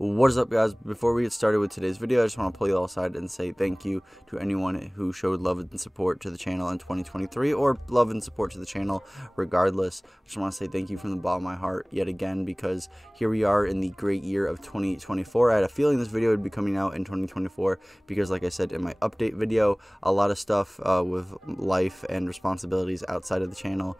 What is up guys? Before we get started with today's video, I just want to pull you all aside and say thank you to anyone who showed love and support to the channel in 2023 or love and support to the channel regardless. I just want to say thank you from the bottom of my heart yet again because here we are in the great year of 2024. I had a feeling this video would be coming out in 2024 because like I said in my update video, a lot of stuff uh, with life and responsibilities outside of the channel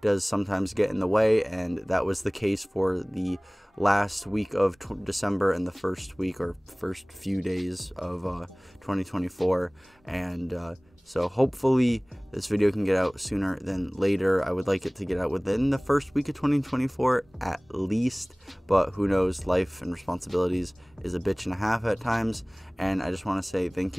does sometimes get in the way and that was the case for the last week of December and the first week or first few days of uh, 2024 and uh, so hopefully this video can get out sooner than later. I would like it to get out within the first week of 2024 at least, but who knows, life and responsibilities is a bitch and a half at times. And I just want to say thank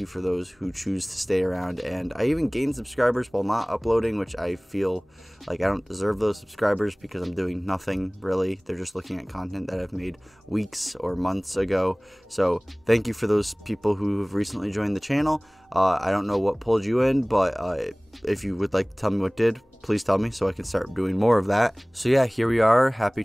you for those who choose to stay around. And I even gained subscribers while not uploading, which I feel like I don't deserve those subscribers because I'm doing nothing really. They're just looking at content that I've made weeks or months ago. So thank you for those people who have recently joined the channel. Uh, I don't know what pulled you in, but uh, if you would like to tell me what did, please tell me so I can start doing more of that. So yeah, here we are. Happy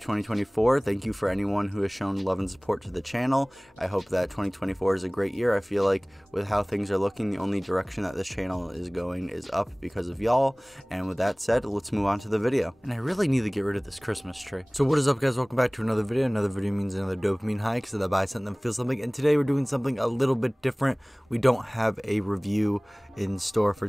2024. Thank you for anyone who has shown love and support to the channel. I hope that 2024 is a great year. I feel like with how things are looking, the only direction that this channel is going is up because of y'all. And with that said, let's move on to the video. And I really need to get rid of this Christmas tree. So what is up guys? Welcome back to another video. Another video means another dopamine high because that buy something, feel something. And today we're doing something a little bit different. We don't have a review in store for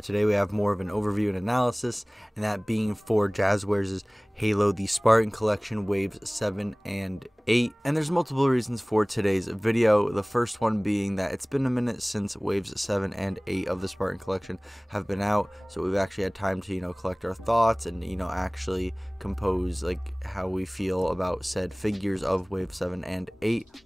today. We have more of an overview and analysis, and that being for Jazwares' Halo the Spartan Collection Waves 7 and 8. And there's multiple reasons for today's video. The first one being that it's been a minute since Waves 7 and 8 of the Spartan Collection have been out. So we've actually had time to, you know, collect our thoughts and, you know, actually compose like how we feel about said figures of Wave 7 and 8.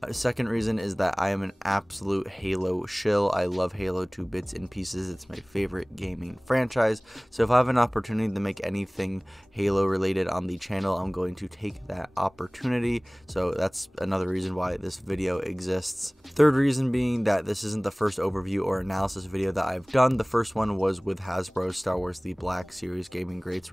A second reason is that I am an absolute Halo shill. I love Halo 2 bits and pieces. It's my favorite gaming franchise. So if I have an opportunity to make anything Halo related on the channel, I'm going to take that opportunity. So that's another reason why this video exists. Third reason being that this isn't the first overview or analysis video that I've done. The first one was with Hasbro's Star Wars The Black Series Gaming Greats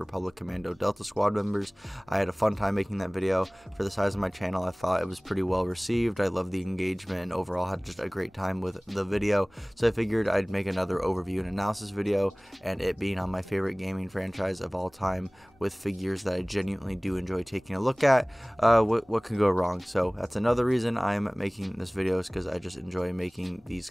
Republic Commando Delta Squad members. I had a fun time making that video. For the size of my channel, I thought it was pretty well received. I love the engagement and overall had just a great time with the video. So I figured I'd make another overview and analysis video and it being on my favorite gaming franchise of all time with figures that I genuinely do enjoy taking a look at, uh, what, what could go wrong? So that's another reason I'm making this video is because I just enjoy making these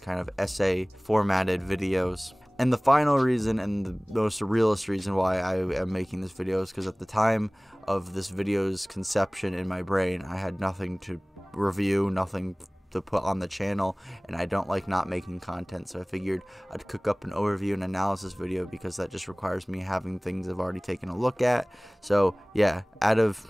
kind of essay formatted videos. And the final reason and the most realist reason why I am making this video is because at the time of this video's conception in my brain, I had nothing to review, nothing to put on the channel and I don't like not making content so I figured I'd cook up an overview and analysis video because that just requires me having things I've already taken a look at. So yeah out of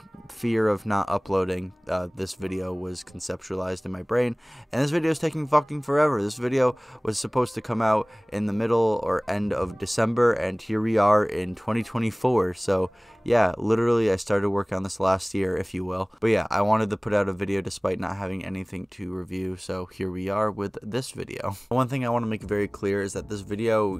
fear of not uploading uh, this video was conceptualized in my brain and this video is taking fucking forever. This video was supposed to come out in the middle or end of December and here we are in 2024 so yeah literally I started work on this last year if you will but yeah I wanted to put out a video despite not having anything to review review, so here we are with this video. One thing I want to make very clear is that this video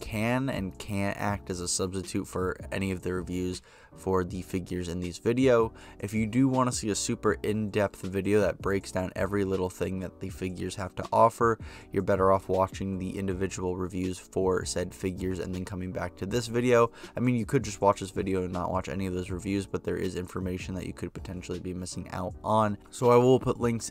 can and can't act as a substitute for any of the reviews for the figures in these video. If you do want to see a super in-depth video that breaks down every little thing that the figures have to offer, you're better off watching the individual reviews for said figures and then coming back to this video. I mean, you could just watch this video and not watch any of those reviews, but there is information that you could potentially be missing out on. So I will put links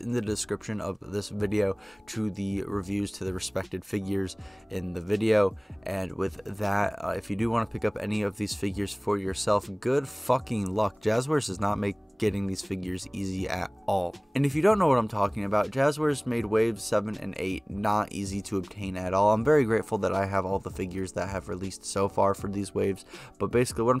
in the description of this video to the reviews to the respected figures in the video. And with that, uh, if you do want to pick up any of these figures for yourself, good fucking luck. Jazwares does not make getting these figures easy at all. And if you don't know what I'm talking about, Jazwares made waves 7 and 8 not easy to obtain at all. I'm very grateful that I have all the figures that have released so far for these waves, but basically what I'm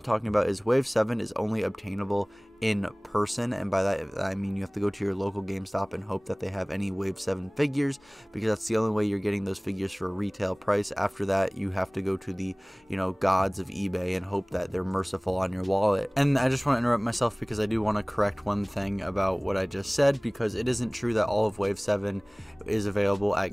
talking about is wave 7 is only obtainable in person and by that I mean you have to go to your local GameStop and hope that they have any Wave 7 figures because that's the only way you're getting those figures for a retail price. After that you have to go to the you know gods of eBay and hope that they're merciful on your wallet. And I just want to interrupt myself because I do want to correct one thing about what I just said because it isn't true that all of Wave 7 is available at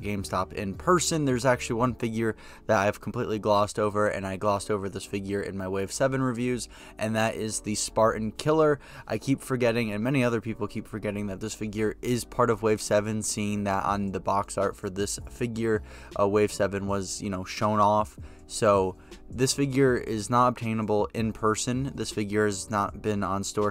GameStop in person. There's actually one figure that I've completely glossed over and I glossed over this figure in my Wave 7 reviews and that is the Spartan Killer. I keep forgetting, and many other people keep forgetting that this figure is part of Wave 7, seeing that on the box art for this figure, uh, Wave 7 was, you know, shown off. So this figure is not obtainable in person. This figure has not been on store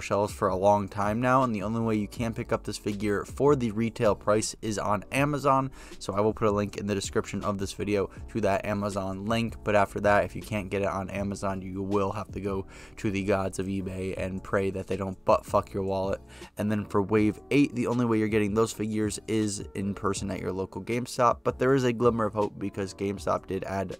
shelves for a long time now, and the only way you can pick up this figure for the retail price is on Amazon. So I will put a link in the description of this video to that Amazon link. But after that, if you can't get it on Amazon, you will have to go to the gods of eBay and pray that they don't butt fuck your wallet. And then for Wave 8, the only way you're getting those figures is in person at your local GameStop. But there is a glimmer of hope because GameStop did add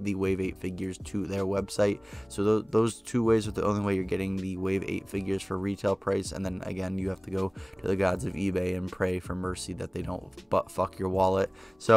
the Wave 8 figures to their website. So th those two ways are the only way you're getting the Wave 8 figures for retail price. And then again, you have to go to the gods of eBay and pray for mercy that they don't butt fuck your wallet. So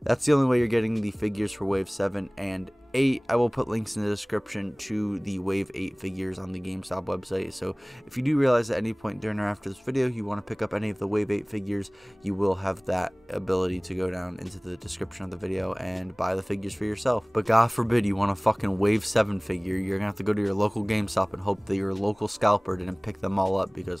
that's the only way you're getting the figures for Wave 7 and 8 i will put links in the description to the wave 8 figures on the gamestop website. So if you do realize at any point during or after this video you want to pick up any of the wave 8 figures you will have that ability to go down into the description of the video and buy the figures for yourself. But god forbid you want a fucking wave 7 figure you're gonna have to go to your local gamestop and hope that your local scalper didn't pick them all up because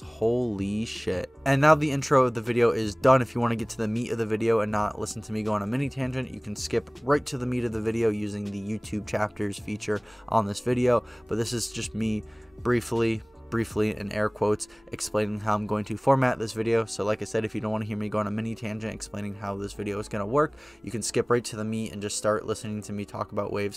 holy shit. And now the intro of the video is done. If you want to get to the meat of the video and not listen to me go on a mini tangent you can skip right to the meat of the video using the youtube YouTube chapters feature on this video, but this is just me briefly briefly in air quotes explaining how I'm going to format this video. So like I said, if you don't want to hear me go on a mini tangent explaining how this video is going to work, you can skip right to the meat and just start listening to me talk about wave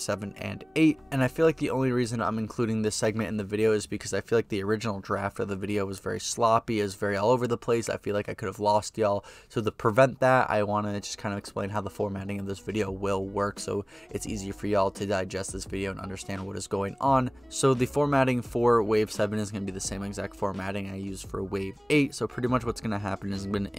7 and 8. And I feel like the only reason I'm including this segment in the video is because I feel like the original draft of the video was very sloppy, is very all over the place. I feel like I could have lost y'all. So to prevent that, I want to just kind of explain how the formatting of this video will work so it's easier for y'all to digest this video and understand what is going on. So the formatting for wave 7 is going to be the same exact formatting I use for Wave 8. So pretty much what's going to happen is I'm going to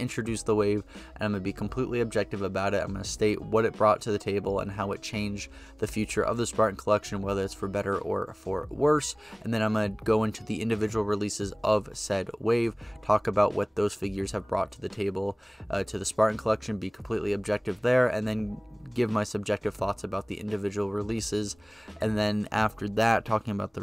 introduce the wave and I'm going to be completely objective about it. I'm going to state what it brought to the table and how it changed the future of the Spartan collection, whether it's for better or for worse. And then I'm going to go into the individual releases of said wave, talk about what those figures have brought to the table uh, to the Spartan collection, be completely objective there, and then give my subjective thoughts about the individual releases. And then after that, talking about the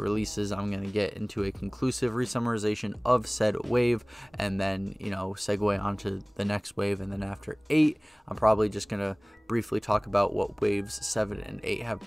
releases, I'm going to get into a conclusive resummarization of said wave and then, you know, segue onto the next wave. And then after eight, I'm probably just going to briefly talk about what waves seven and eight have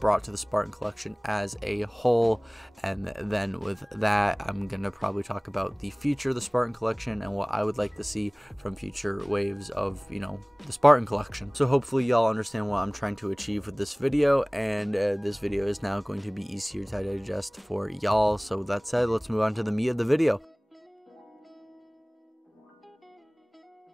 brought to the Spartan collection as a whole. And then with that, I'm going to probably talk about the future of the Spartan collection and what I would like to see from future waves of, you know, the Spartan collection. So hopefully y'all understand what I'm trying to achieve with this video. And uh, this video is now going to be easier to digest for y'all. So with that said, let's move on to the meat of the video.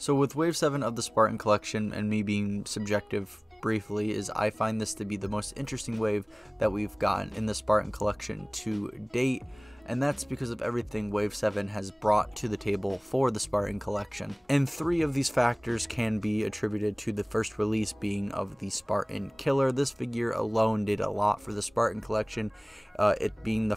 So with Wave 7 of the Spartan collection and me being subjective briefly is I find this to be the most interesting wave that we've gotten in the Spartan collection to date and that's because of everything Wave 7 has brought to the table for the Spartan collection. And three of these factors can be attributed to the first release being of the Spartan Killer. This figure alone did a lot for the Spartan collection, uh, it being the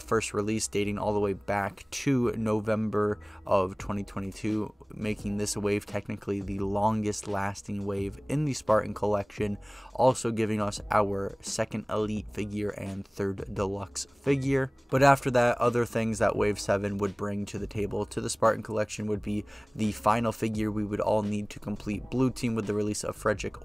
first release dating all the way back to November of 2022, making this wave technically the longest lasting wave in the Spartan collection, also giving us our second elite figure and third deluxe figure. But after that, other things that Wave 7 would bring to the table to the Spartan collection would be the final figure we would all need to complete Blue Team with the release of Frederic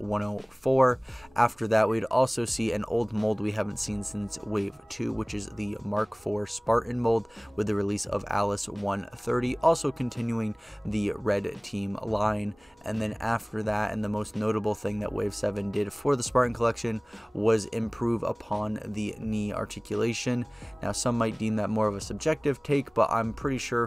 104. After that, we'd also see an old mold we haven't seen since Wave 2, which is the Mark IV Spartan mold with the release of Alice 130, also continuing the red team line. And then after that, and the most notable thing that Wave 7 did for the Spartan collection was improve upon the knee articulation. Now, some might deem that more of a subjective take, but I'm pretty sure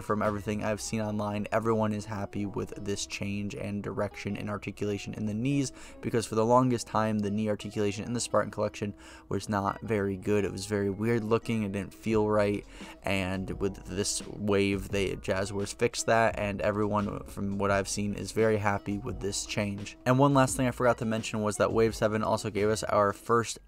from everything I've seen online, everyone is happy with this change and direction in articulation in the knees because for the longest time, the knee articulation in the Spartan collection was not very good. It was very weird looking. It didn't feel right. And with this wave, they Jazwares fixed that, and everyone, from what I've seen, is very happy with this change. And one last thing I forgot to mention was that Wave 7 also gave us our first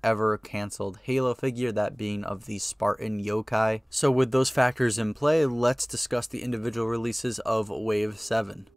ever canceled Halo figure, that being of the Spartan Yokai. So with those factors in play, let's discuss the individual releases of Wave 7.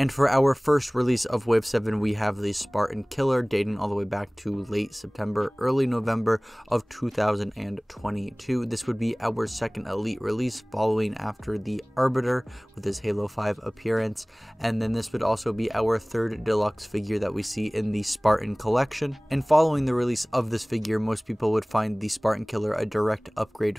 And for our first release of Wave 7, we have the Spartan Killer dating all the way back to late September, early November of 2022. This would be our second Elite release following after the Arbiter with his Halo 5 appearance. And then this would also be our third deluxe figure that we see in the Spartan collection. And following the release of this figure, most people would find the Spartan Killer a direct upgrade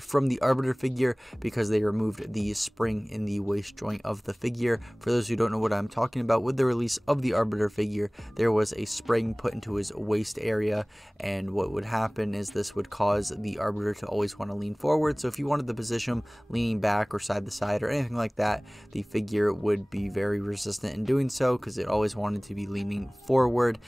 from the Arbiter figure because they removed the spring in the waist joint of the figure. For those who don't know what I'm talking about, with the release of the Arbiter figure, there was a spring put into his waist area, and what would happen is this would cause the Arbiter to always want to lean forward. So if you wanted to position leaning back or side to side or anything like that, the figure would be very resistant in doing so because it always wanted to be leaning forward.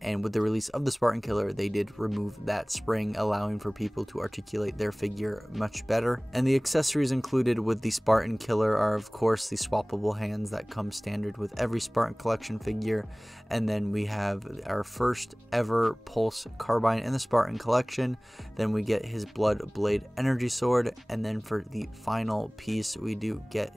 And with the release of the Spartan Killer, they did remove that spring, allowing for people to articulate their figure much better. And the accessories included with the Spartan Killer are, of course, the swappable hands that come standard with every Spartan Collection figure. And then we have our first ever Pulse Carbine in the Spartan Collection. Then we get his Blood Blade Energy Sword. And then for the final piece, we do get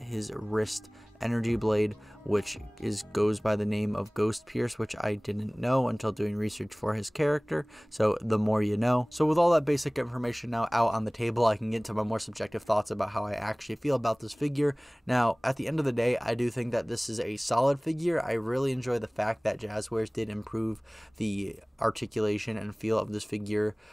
his wrist energy blade which is goes by the name of Ghost Pierce, which I didn't know until doing research for his character. So the more you know. So with all that basic information now out on the table, I can get to my more subjective thoughts about how I actually feel about this figure. Now, at the end of the day, I do think that this is a solid figure. I really enjoy the fact that Jazwares did improve the articulation and feel of this figure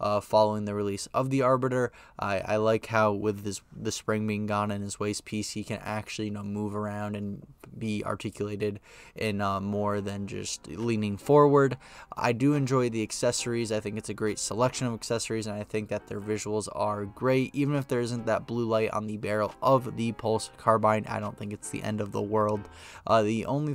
uh, following the release of the Arbiter. I, I like how with this the spring being gone in his waist piece, he can actually you know move around and be articulated in uh, more than just leaning forward. I do enjoy the accessories. I think it's a great selection of accessories, and I think that their visuals are great. Even if there isn't that blue light on the barrel of the Pulse Carbine, I don't think it's the end of the world. Uh, the only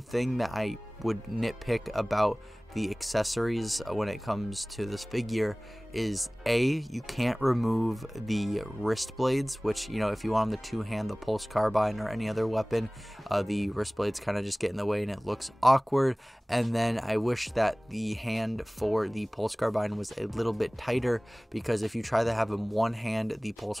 thing that I would nitpick about the accessories when it comes to this figure is A, you can't remove the wrist blades, which, you know, if you want them to two-hand the pulse carbine or any other weapon, uh, the wrist blades kind of just get in the way and it looks awkward. And then I wish that the hand for the pulse carbine was a little bit tighter because if you try to have him one hand the pulse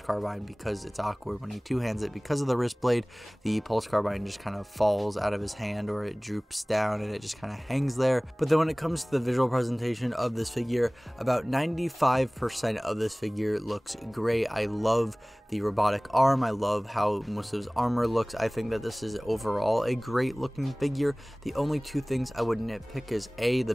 carbine because it's awkward when he two hands it because of the wrist blade, the pulse carbine just kind of falls out of his hand or it droops down and it just kind of hangs there. But then when it comes to the visual presentation of this figure, about 95 5% of this figure looks great. I love the robotic arm. I love how most of his armor looks. I think that this is overall a great looking figure. The only two things I would nitpick is A, the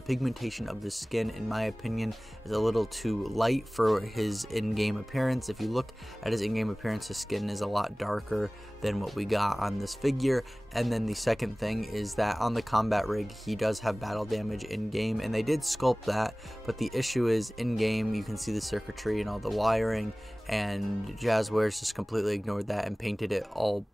pigmentation of the skin, in my opinion, is a little too light for his in-game appearance. If you look at his in-game appearance, his skin is a lot darker than what we got on this figure. And then the second thing is that on the combat rig, he does have battle damage in-game, and they did sculpt that, but the issue is in-game, you can see the circuitry and all the wiring, and Jazwares just completely ignored that and painted it all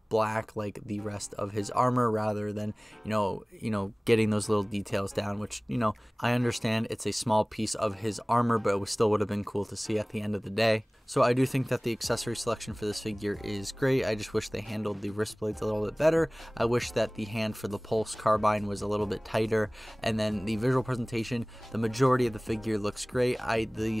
black like the rest of his armor rather than you know you know getting those little details down which you know I understand it's a small piece of his armor but it still would have been cool to see at the end of the day so I do think that the accessory selection for this figure is great. I just wish they handled the wrist blades a little bit better. I wish that the hand for the pulse carbine was a little bit tighter. And then the visual presentation, the majority of the figure looks great. I The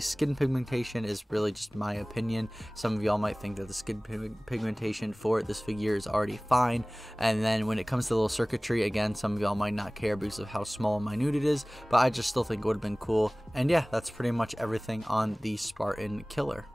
skin pigmentation is really just my opinion. Some of y'all might think that the skin pigmentation for this figure is already fine. And then when it comes to the little circuitry, again, some of y'all might not care because of how small and minute it is. But I just still think it would have been cool. And yeah, that's pretty much everything on the Spartan Killer.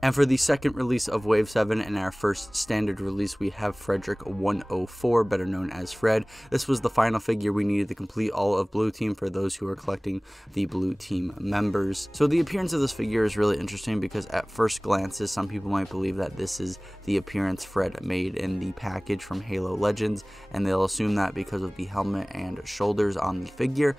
And for the second release of Wave 7 and our first standard release, we have Frederic 104, better known as Fred. This was the final figure we needed to complete all of Blue Team for those who are collecting the Blue Team members. So the appearance of this figure is really interesting because at first glances, some people might believe that this is the appearance Fred made in the package from Halo Legends, and they'll assume that because of the helmet and shoulders on the figure.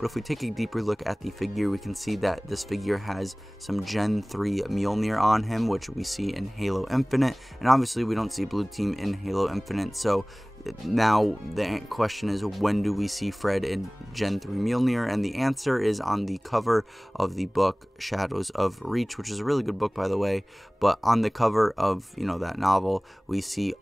But if we take a deeper look at the figure, we can see that this figure has some Gen 3 Mjolnir on him, which we see in Halo Infinite. And obviously, we don't see Blue Team in Halo Infinite, so uh, now the question is when do we see Fred in Gen 3 Mjolnir? And the answer is on the cover of the book Shadows of Reach, which is a really good book by the way. But on the cover of you know that novel, we see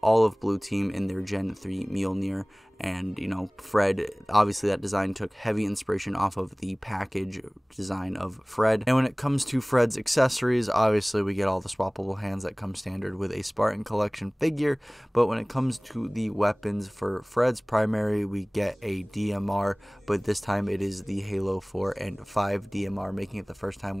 all of Blue Team in their Gen 3 Mjolnir and you know Fred obviously that design took heavy inspiration off of the package design of Fred. And when it comes to Fred's accessories obviously we get all the swappable hands that come standard with a Spartan collection figure. But when it comes to the weapons for Fred's primary we get a DMR but this time it is the Halo 4 and 5 DMR making it the first time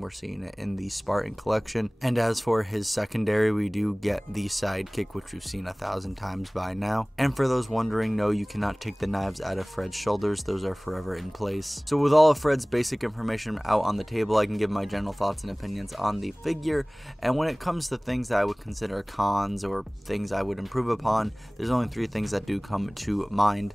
we're seeing it in the Spartan collection. And as for his secondary we do get the sidekick which we've seen a thousand times by now. And for those wondering no you cannot not take the knives out of Fred's shoulders, those are forever in place. So with all of Fred's basic information out on the table, I can give my general thoughts and opinions on the figure, and when it comes to things that I would consider cons or things I would improve upon, there's only three things that do come to mind.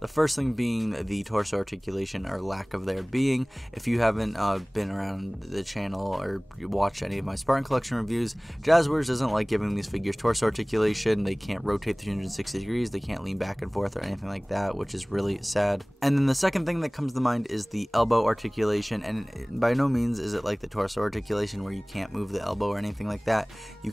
The first thing being the torso articulation or lack of there being. If you haven't uh, been around the channel or watched any of my Spartan Collection reviews, Jazwares doesn't like giving these figures torso articulation. They can't rotate 360 degrees, they can't lean back and forth or anything like that, which is really sad. And then the second thing that comes to mind is the elbow articulation, and by no means is it like the torso articulation where you can't move the elbow or anything like that. You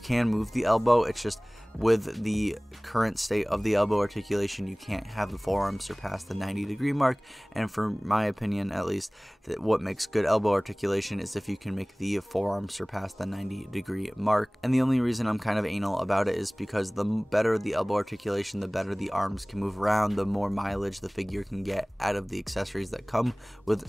can move the elbow, it's just with the current state of the elbow articulation, you can't have the forearm surpass the 90 degree mark. And for my opinion, at least, that what makes good elbow articulation is if you can make the forearm surpass the 90 degree mark. And the only reason I'm kind of anal about it is because the better the elbow articulation, the better the arms can move around, the more mileage the figure can get out of the accessories that come with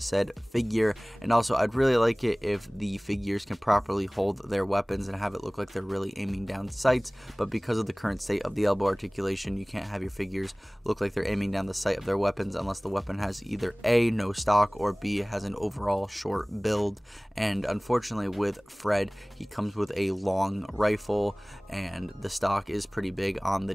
said figure. And also, I'd really like it if the figures can properly hold their weapons and have it look like they're really aiming down sights. But because of the current state of the elbow articulation, you can't have your figures look like they're aiming down the sight of their weapons unless the weapon has either A, no stock, or B, has an overall short build. And unfortunately, with Fred, he comes with a long rifle, and the stock is pretty big on the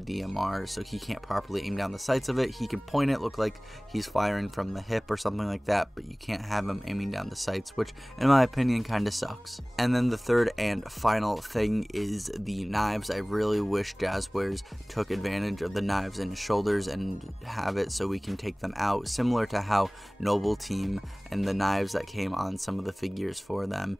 DMR, so he can't properly aim down the sights of it. He can point it, look like he's firing from the hip or something like that, but you can't have him aiming down the sights, which, in my opinion, kind of sucks. And then the third and final thing is the knives. I really wish Jazwares took advantage of the knives in his shoulders and have it so we can take them out, similar to how Noble Team and the knives that came on some of the figures for them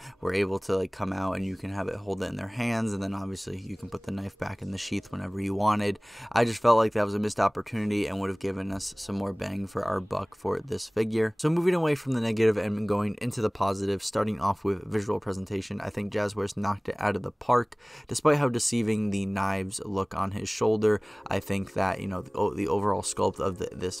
were able to like come out and you can have it hold it in their hands and then obviously you can put the knife back in the sheath whenever you wanted. I just felt like that was a missed opportunity and would have given us some more bang for our buck for this figure. So moving away from the negative and going into the positive, starting off with visual presentation, I think Jazwares knocked it out of the park. Despite how deceiving the knives look on his shoulder. I think that, you know, the, the overall sculpt of the, this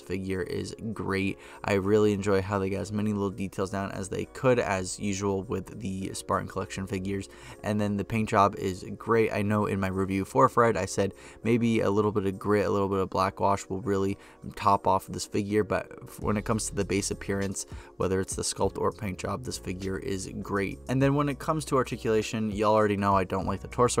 figure is great. I really enjoy how they got as many little details down as they could, as usual with the Spartan Collection figures. And then the paint job is great. I know in my review for Fred, I said maybe a little bit of grit, a little bit of black wash will really top off this figure. But when it comes to the base appearance, whether it's the sculpt or paint job, this figure is great. And then when it comes to articulation, y'all already know I don't like the torso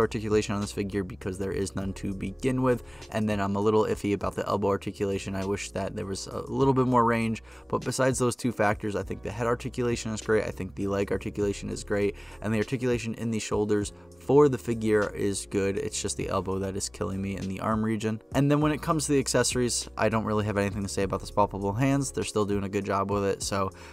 articulation on this figure because there is none to begin with. And then I'm a little iffy about the elbow articulation. I wish that there was a little bit more range. But besides those two factors, I think the head articulation is great. I think the leg articulation is great. And the articulation in the shoulders for the figure is good. It's just the elbow that is killing me in the arm region. And then when it comes to the accessories, I don't really have anything to say about the swappable hands. They're still doing a good job with it, so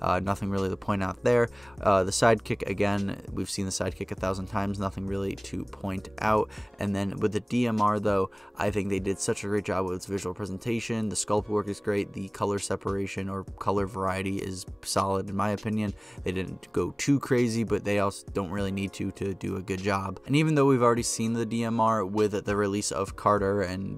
uh, nothing really to point out there. Uh, the sidekick, again, we've seen the sidekick a thousand times, nothing really to point out. And then with the DMR, though, I think they did such a great job with its visual presentation. The sculpt work is great. The color separation or color variety is solid, in my opinion. They didn't go too crazy, but they also don't really need to to do a good job job. And even though we've already seen the DMR with the release of Carter and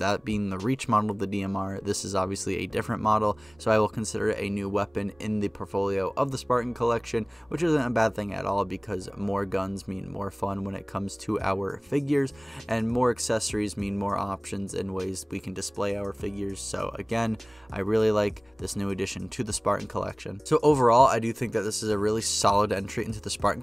that being the Reach model of the DMR, this is obviously a different model, so I will consider it a new weapon in the portfolio of the Spartan collection, which isn't a bad thing at all because more guns mean more fun when it comes to our figures, and more accessories mean more options and ways we can display our figures. So again, I really like this new addition to the Spartan collection. So overall, I do think that this is a really solid entry into the Spartan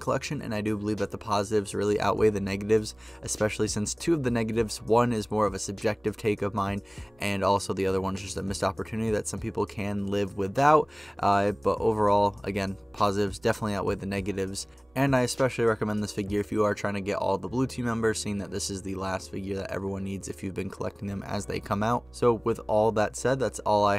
collection, and I do believe that the positives really outweigh the negatives, especially since two of the negatives, one is more of a subjective take of mine, and also the other one is just a missed opportunity that some people can live without. Uh, but overall, again, positives definitely outweigh the negatives, And I especially recommend this figure if you are trying to get all the blue team members, seeing that this is the last figure that everyone needs if you've been collecting them as they come out. So with all that said, that's all I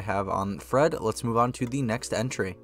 have on Fred. Let's move on to the next entry.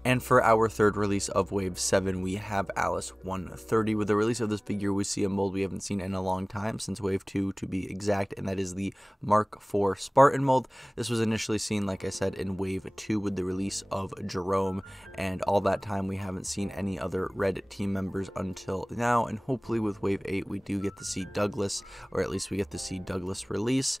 And for our third release of Wave 7, we have Alice 130. With the release of this figure, we see a mold we haven't seen in a long time, since Wave 2 to be exact, and that is the Mark IV Spartan mold. This was initially seen, like I said, in Wave 2 with the release of Jerome, and all that time we haven't seen any other red team members until now, and hopefully with Wave 8 we do get to see Douglas, or at least we get to see Douglas release.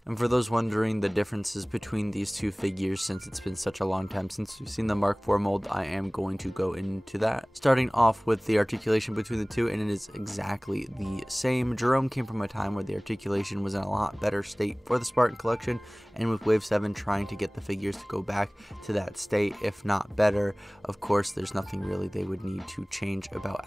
And for those wondering the differences between these two figures, since it's been such a long time since we've seen the Mark IV mold, I am am going to go into that. Starting off with the articulation between the two, and it is exactly the same. Jerome came from a time where the articulation was in a lot better state for the Spartan collection, and with Wave 7 trying to get the figures to go back to that state, if not better. Of course, there's nothing really they would need to change about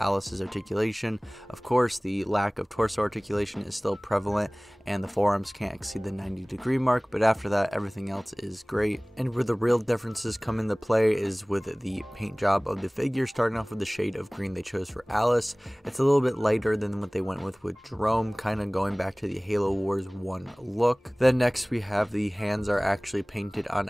Alice's articulation. Of course, the lack of torso articulation is still prevalent, and the forearms can't exceed the 90 degree mark, but after that, everything else is great. And where the real differences come into play is with the paint job of the figure, starting off with the shade of green they chose for Alice. It's a little bit lighter than what they went with with Jerome, kind of going back to the Halo Wars 1 look. Then next we have the hands are actually painted on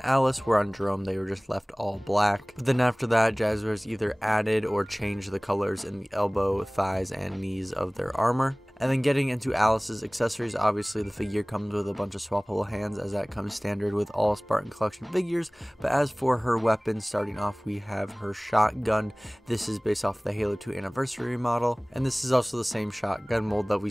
Alice, where on Jerome they were just left all black. But then after that, Jazwares either added or changed the colors in the elbow, thighs, and knees of their armor. And then getting into Alice's accessories, obviously the figure comes with a bunch of swappable hands as that comes standard with all Spartan Collection figures. But as for her weapons, starting off we have her shotgun. This is based off the Halo 2 anniversary model. And this is also the same shotgun mold that we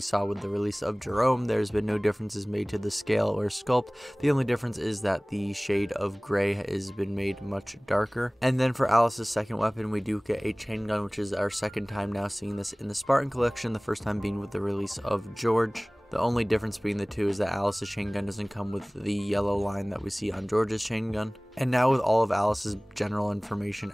saw with the release of Jerome. There's been no differences made to the scale or sculpt. The only difference is that the shade of gray has been made much darker. And then for Alice's second weapon, we do get a chain gun, which is our second time now seeing this in the Spartan Collection. The first time being with the release release of George. The only difference between the two is that Alice's chain gun doesn't come with the yellow line that we see on George's chain gun. And now with all of Alice's general information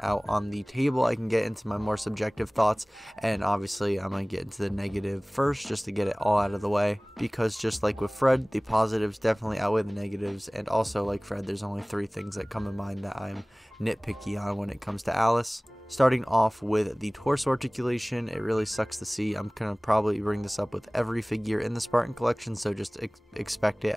out on the table, I can get into my more subjective thoughts. And obviously, I'm going to get into the negative first just to get it all out of the way. Because just like with Fred, the positives definitely outweigh the negatives. And also, like Fred, there's only three things that come to mind that I'm nitpicky on when it comes to Alice. Starting off with the torso articulation, it really sucks to see. I'm going to probably bring this up with every figure in the Spartan collection, so just ex expect it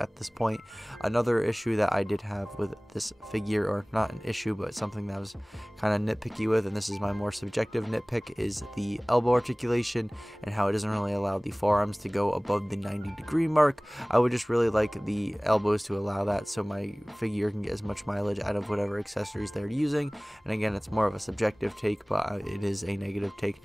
at this point. Another issue that I did have with this figure, or not an issue, but something that I was kind of nitpicky with, and this is my more subjective nitpick, is the elbow articulation and how it doesn't really allow the forearms to go above the 90 degree mark. I would just really like the elbows to allow that so my figure can get as much mileage out of whatever accessories they're using. And again, it's more of a subjective take, but it is a negative take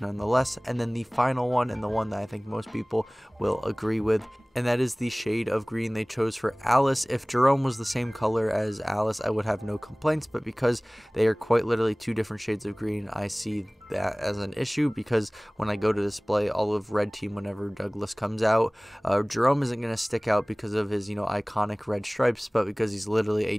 nonetheless. And then the final one, and the one that I think most people will agree with, and that is the shade of green they chose for Alice. If Jerome was the same color as Alice, I would have no complaints, but because they are quite literally two different shades of green, I see that as an issue because when I go to display all of Red Team whenever Douglas comes out, uh, Jerome isn't going to stick out because of his, you know, iconic red stripes, but because he's literally a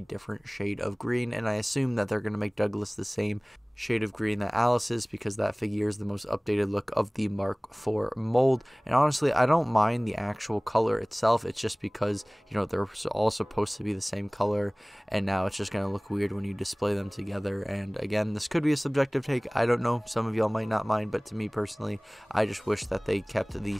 different shade of green, and I assume that they're going to make Douglas the same shade of green that Alice is because that figure is the most updated look of the Mark IV mold. And honestly, I don't mind the actual color itself. It's just because, you know, they're all supposed to be the same color and now it's just going to look weird when you display them together. And again, this could be a subjective take. I don't know. Some of y'all might not mind, but to me personally, I just wish that they kept the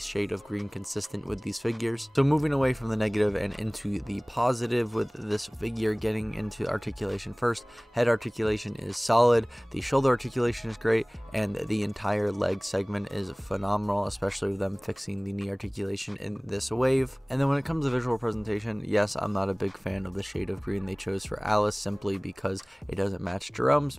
shade of green consistent with these figures. So moving away from the negative and into the positive with this figure getting into articulation first. Head articulation is solid. The shoulder articulation is great and the entire leg segment is phenomenal, especially with them fixing the knee articulation in this wave. And then when it comes to visual presentation, yes, I'm not a big fan of the shade of green they chose for Alice simply because it doesn't match Jerome's,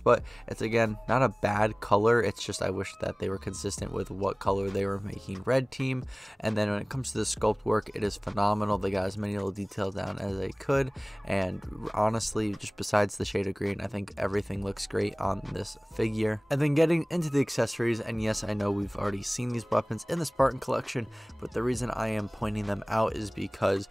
but it's again not a bad color. It's just I wish that they were consistent with what color they were making Red Team. And then when it comes to the sculpt work, it is phenomenal. They got as many little details down as they could. And honestly, just besides the shade of green, I think everything looks great on this figure. And then getting into the accessories, and yes, I know we've already seen these weapons in the Spartan collection, but the reason I am pointing them out is because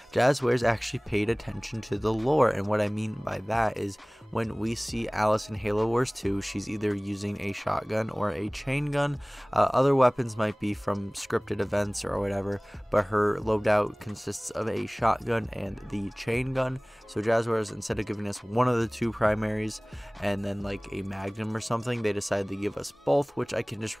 Jazwares actually paid attention to the lore, and what I mean by that is when we see Alice in Halo Wars 2, she's either using a shotgun or a chain gun. Uh, other weapons might be from scripted events or whatever, but her loadout consists of a shotgun and the chain gun. So Jazwares, instead of giving us one of the two primaries and then like a magnum or something, they decided to give us both, which I can just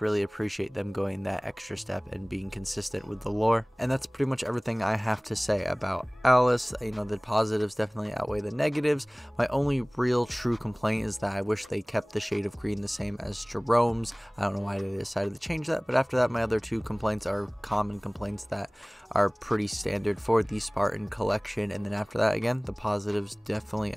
really appreciate them going that extra step and being consistent with the lore. And that's pretty much everything I have to say about Alice. You know, the positives definitely outweigh the negatives. My only real true complaint is that I wish they kept the shade of green the same as Jerome's. I don't know why they decided to change that, but after that, my other two complaints are common complaints that are pretty standard for the Spartan collection. And then after that, again, the positives definitely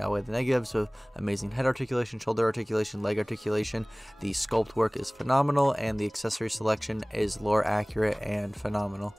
outweigh the negatives with amazing head articulation, shoulder articulation, leg articulation. The sculpt work is phenomenal, and the accessory selection is lore accurate and phenomenal.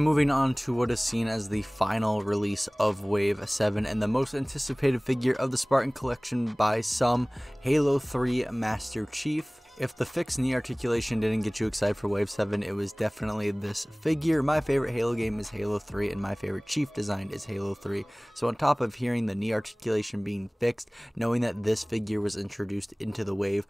Moving on to what is seen as the final release of Wave 7 and the most anticipated figure of the Spartan collection by some, Halo 3 Master Chief. If the fixed knee articulation didn't get you excited for Wave 7, it was definitely this figure. My favorite Halo game is Halo 3, and my favorite Chief design is Halo 3. So on top of hearing the knee articulation being fixed, knowing that this figure was introduced into the Wave,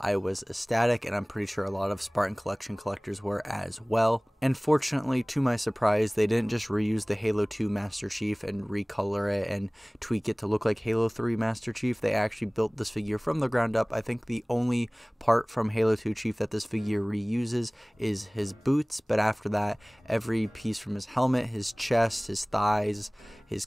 I was ecstatic, and I'm pretty sure a lot of Spartan Collection collectors were as well. And fortunately, to my surprise, they didn't just reuse the Halo 2 Master Chief and recolor it and tweak it to look like Halo 3 Master Chief. They actually built this figure from the ground up. I think the only part from Halo 2 Chief that this figure reuses is his boots, but after that, every piece from his helmet, his chest, his thighs, his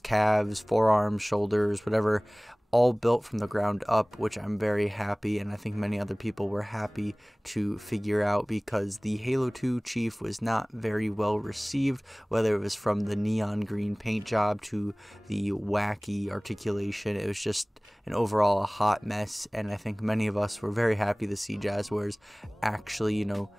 calves, forearms, shoulders, whatever, all built from the ground up, which I'm very happy, and I think many other people were happy to figure out because the Halo 2 Chief was not very well received, whether it was from the neon green paint job to the wacky articulation. It was just an overall a hot mess, and I think many of us were very happy to see Jazwares actually, you know,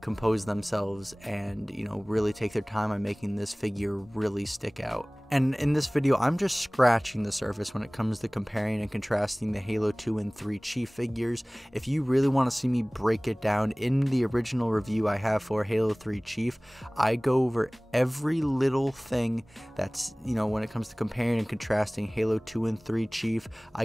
compose themselves and, you know, really take their time on making this figure really stick out. And in this video, I'm just scratching the surface when it comes to comparing and contrasting the Halo 2 and 3 Chief figures. If you really want to see me break it down, in the original review I have for Halo 3 Chief, I go over every little thing that's, you know, when it comes to comparing and contrasting Halo 2 and 3 Chief, I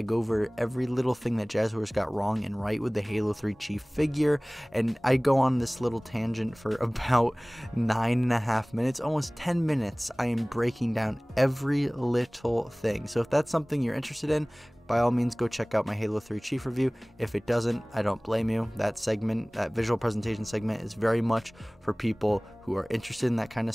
go over every little thing that Jazwares got wrong and right with the Halo 3 Chief figure, and I go on this little tangent for about nine and a half minutes, almost 10 minutes. I am breaking down every little thing. So if that's something you're interested in, by all means go check out my Halo 3 Chief review. If it doesn't, I don't blame you. That segment, that visual presentation segment is very much for people who are interested in that kind of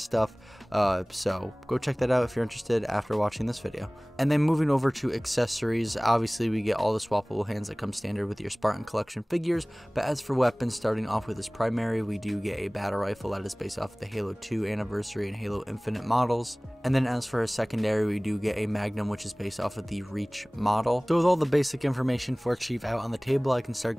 stuff. Uh, so go check that out if you're interested after watching this video. And then moving over to accessories, obviously we get all the swappable hands that come standard with your Spartan collection figures, but as for weapons, starting off with this primary, we do get a battle rifle that is based off of the Halo 2 Anniversary and Halo Infinite models. And then as for a secondary, we do get a Magnum, which is based off of the Reach model. So with all the basic information for Chief out on the table, I can start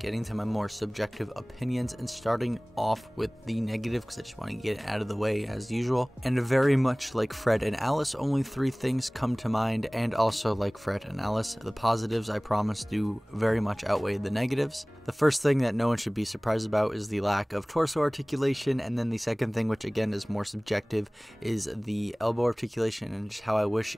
getting to my more subjective opinions and starting off with the negative because I just want to get it out of the way as usual. And very much like Fred and Alice, only three things come to mind and and also like Fred and Alice, the positives I promise do very much outweigh the negatives. The first thing that no one should be surprised about is the lack of torso articulation, and then the second thing, which again is more subjective, is the elbow articulation and just how I wish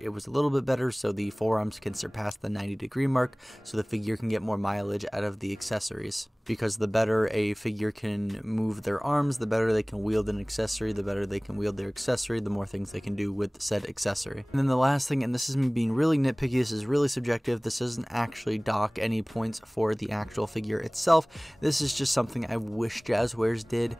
it was a little bit better so the forearms can surpass the 90 degree mark so the figure can get more mileage out of the accessories because the better a figure can move their arms, the better they can wield an accessory, the better they can wield their accessory, the more things they can do with said accessory. And then the last thing, and this is me being really nitpicky, this is really subjective, this doesn't actually dock any points for the actual figure itself. This is just something I wish Jazwares did,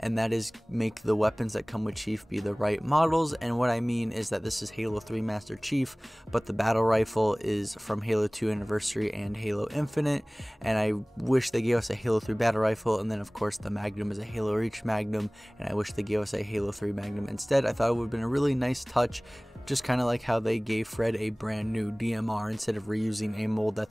and that is make the weapons that come with Chief be the right models, and what I mean is that this is Halo 3 Master Chief, but the battle rifle is from Halo 2 Anniversary and Halo Infinite, and I wish they gave us a Halo Halo 3 battle rifle, and then of course the Magnum is a Halo Reach Magnum, and I wish they gave us a Halo 3 Magnum instead. I thought it would have been a really nice touch just kind of like how they gave Fred a brand new DMR instead of reusing a mold that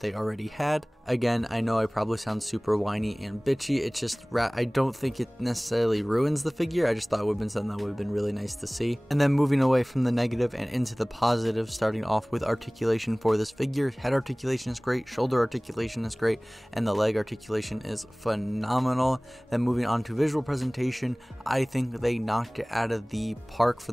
they already had. Again, I know I probably sound super whiny and bitchy, it's just, I don't think it necessarily ruins the figure, I just thought it would have been something that would have been really nice to see. And then moving away from the negative and into the positive, starting off with articulation for this figure. Head articulation is great, shoulder articulation is great, and the leg articulation is phenomenal. Then moving on to visual presentation, I think they knocked it out of the park for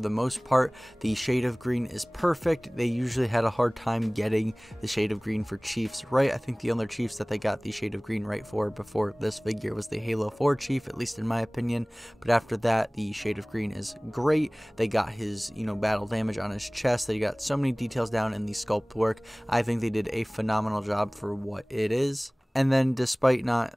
the most part. The shade of green green is perfect. They usually had a hard time getting the shade of green for Chiefs right. I think the only Chiefs that they got the shade of green right for before this figure was the Halo 4 Chief, at least in my opinion. But after that, the shade of green is great. They got his, you know, battle damage on his chest. They got so many details down in the sculpt work. I think they did a phenomenal job for what it is. And then, despite not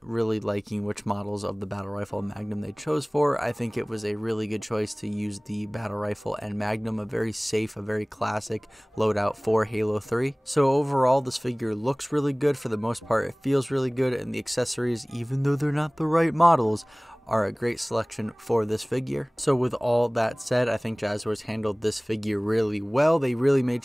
really liking which models of the battle rifle and magnum they chose for, I think it was a really good choice to use the battle rifle and magnum, a very safe, a very classic loadout for Halo 3. So overall, this figure looks really good for the most part. It feels really good, and the accessories, even though they're not the right models, are a great selection for this figure. So with all that said, I think Jazwares handled this figure really well. They really made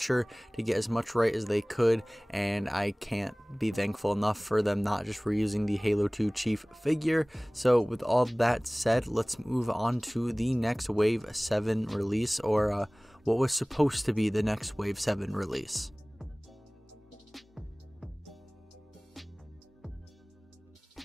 sure to get as much right as they could, and I can't be thankful enough for them not just reusing the Halo 2 Chief figure. So with all that said, let's move on to the next Wave 7 release, or uh, what was supposed to be the next Wave 7 release.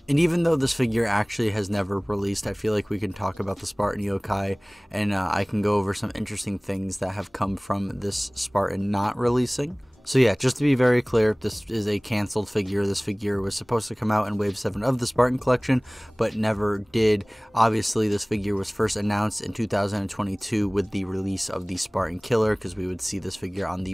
And even though this figure actually has never released, I feel like we can talk about the Spartan Yokai, and uh, I can go over some interesting things that have come from this Spartan not releasing. So yeah, just to be very clear, this is a cancelled figure. This figure was supposed to come out in Wave 7 of the Spartan Collection, but never did. Obviously, this figure was first announced in 2022 with the release of the Spartan Killer, because we would see this figure on the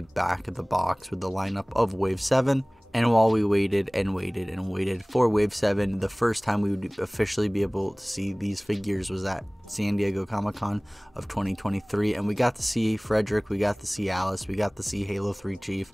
back of the box with the lineup of Wave 7. And while we waited and waited and waited for Wave 7, the first time we would officially be able to see these figures was at San Diego Comic Con of 2023, and we got to see Frederic, we got to see Alice, we got to see Halo 3 Chief,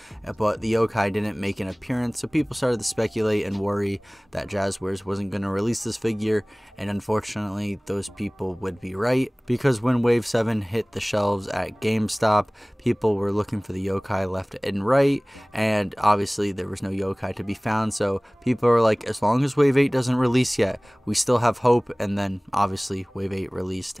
but the Yokai didn't make an appearance, so people started to speculate and worry that Jazwares wasn't going to release this figure, and unfortunately, those people would be right, because when Wave 7 hit the shelves at GameStop, people were looking for the Yokai left and right, and obviously there was no Yokai to be found, so people were like, as long as Wave 8 doesn't release yet, we still have hope, and then obviously Wave 8 released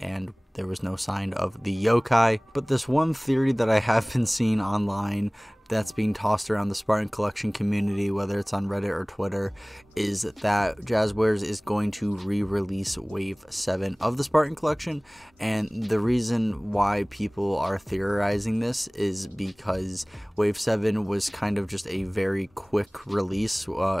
and there was no sign of the yokai. But this one theory that I have been seeing online that's being tossed around the Spartan Collection community, whether it's on Reddit or Twitter, is that Jazwares is going to re-release Wave 7 of the Spartan Collection. And the reason why people are theorizing this is because Wave 7 was kind of just a very quick release, uh,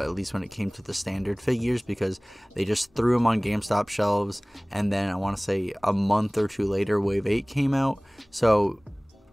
at least when it came to the standard figures, because they just threw them on GameStop shelves, and then I want to say a month or two later, Wave 8 came out. So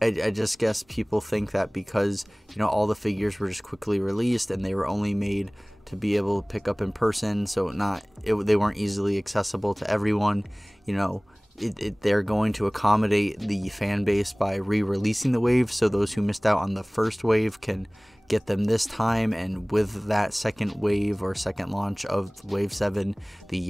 I, I, just guess people think that because you know all the figures were just quickly released and they were only made to be able to pick up in person, so not it, they weren't easily accessible to everyone. You know, it, it, they're going to accommodate the fan base by re-releasing the wave, so those who missed out on the first wave can get them this time and with that second wave or second launch of wave 7 the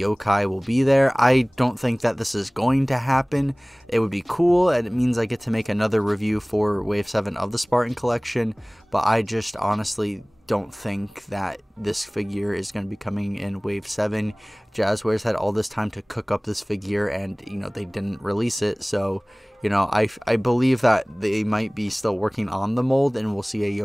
yokai will be there. I don't think that this is going to happen. It would be cool and it means i get to make another review for wave 7 of the spartan collection but i just honestly don't think that this figure is going to be coming in wave 7 jazwares had all this time to cook up this figure and you know they didn't release it so you know, I, I believe that they might be still working on the mold and we'll see a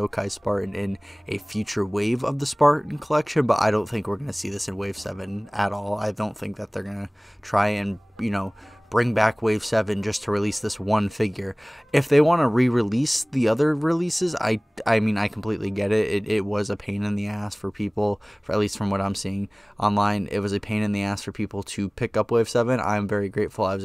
Yokai Spartan in a future wave of the Spartan collection, but I don't think we're going to see this in Wave 7 at all. I don't think that they're going to try and, you know, bring back Wave 7 just to release this one figure. If they want to re-release the other releases, I I mean, I completely get it. it. It was a pain in the ass for people, for at least from what I'm seeing online, it was a pain in the ass for people to pick up Wave 7. I'm very grateful I was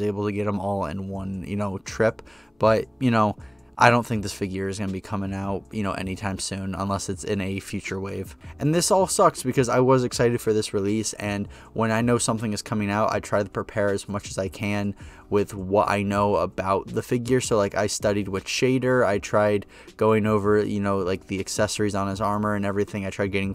able to get them all in one, you know, trip. But, you know, I don't think this figure is going to be coming out, you know, anytime soon unless it's in a future wave. And this all sucks because I was excited for this release and when I know something is coming out, I try to prepare as much as I can with what I know about the figure. So like I studied with shader, I tried going over, you know, like the accessories on his armor and everything. I tried getting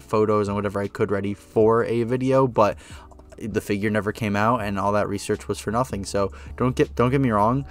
photos and whatever I could ready for a video, but the figure never came out and all that research was for nothing. So don't get don't get me wrong,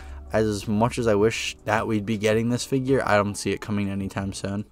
as much as I wish that we'd be getting this figure, I don't see it coming anytime soon.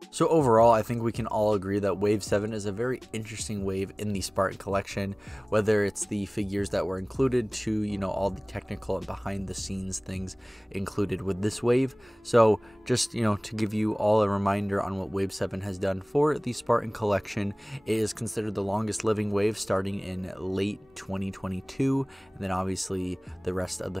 So overall, I think we can all agree that Wave 7 is a very interesting wave in the Spartan collection, whether it's the figures that were included to, you know, all the technical and behind the scenes things included with this wave. So just, you know, to give you all a reminder on what Wave 7 has done for the Spartan collection, it is considered the longest living wave starting in late 2022, and then obviously the rest of the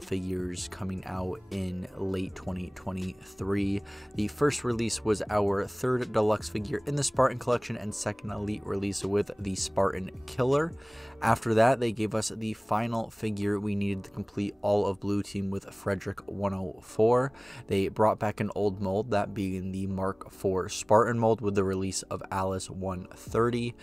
figures coming out in late 2023. The first release was our third deluxe figure in the Spartan collection and second elite release with the Spartan Killer. After that, they gave us the final figure we needed to complete all of Blue Team with Frederic 104. They brought back an old mold, that being the Mark IV Spartan mold with the release of Alice 130.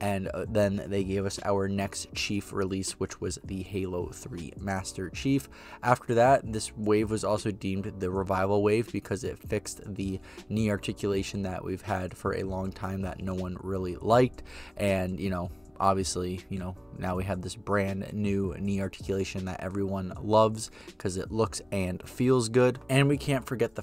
And uh, then they gave us our next Chief release, which was the Halo 3 Master Chief. After that, this wave was also deemed the Revival Wave because it fixed the knee articulation that we've had for a long time that no one really liked. And, you know, obviously, you know, now we have this brand new knee articulation that everyone loves because it looks and feels good. And we can't forget the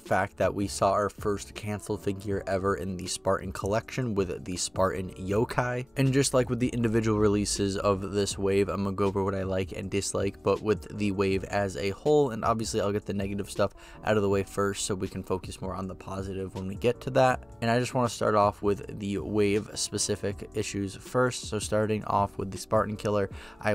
fact that we saw our first canceled figure ever in the Spartan collection with the Spartan Yokai. And just like with the individual releases of this wave, I'm gonna go over what I like and dislike, but with the wave as a whole, and obviously I'll get the negative stuff out of the way first so we can focus more on the positive when we get to that. And I just want to start off with the wave specific issues first. So starting off with the Spartan killer. I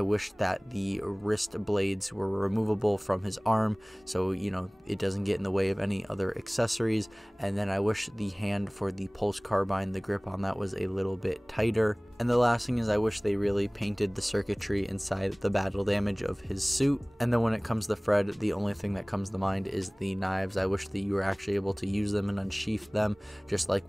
wish that the wrist blades were removable from his arm so, you know, it doesn't get in the way of any other accessories. And then I wish the hand for the pulse carbine, the grip on that was a little bit tighter. And the last thing is I wish they really painted the circuitry inside the battle damage of his suit. And then when it comes to Fred, the only thing that comes to mind is the knives. I wish that you were actually able to use them and unsheath them, just like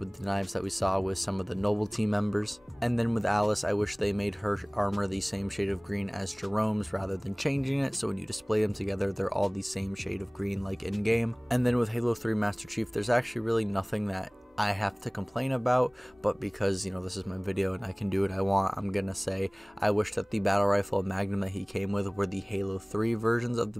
with the knives that we saw with some of the Noble Team members. And then with Alice, I wish they made her armor the same shade of green as Jerome's rather than changing it. So when you display them together, they're all the same shade of green like in game. And then with Halo 3 Master Chief, there's actually really nothing that I have to complain about, but because, you know, this is my video and I can do what I want, I'm gonna say I wish that the battle rifle and magnum that he came with were the Halo 3 versions of the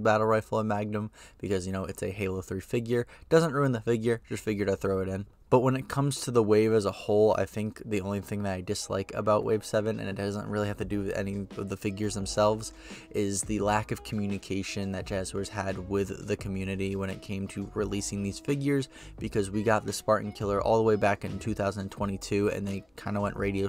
battle rifle and magnum, because, you know, it's a Halo 3 figure. Doesn't ruin the figure, just figured I'd throw it in. But when it comes to the wave as a whole, I think the only thing that I dislike about Wave 7, and it doesn't really have to do with any of the figures themselves, is the lack of communication that Jazwares had with the community when it came to releasing these figures, because we got the Spartan Killer all the way back in 2022, and they kind of went radio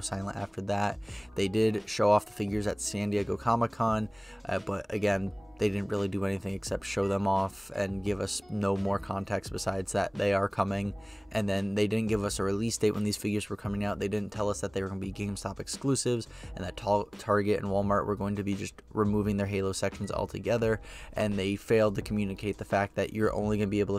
silent after that. They did show off the figures at San Diego Comic Con, uh, but again, they didn't really do anything except show them off and give us no more context besides that they are coming and then they didn't give us a release date when these figures were coming out. They didn't tell us that they were going to be GameStop exclusives and that Target and Walmart were going to be just removing their Halo sections altogether. And they failed to communicate the fact that you're only going to be able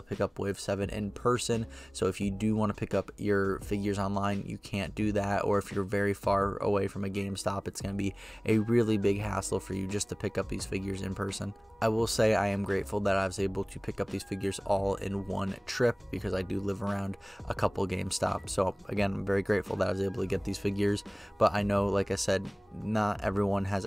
to pick up Wave 7 in person. So if you do want to pick up your figures online, you can't do that. Or if you're very far away from a GameStop, it's going to be a really big hassle for you just to pick up these figures in person. I will say I am grateful that I was able to pick up these figures all in one trip because I do live around a couple GameStop. So again, I'm very grateful that I was able to get these figures. But I know, like I said, not everyone has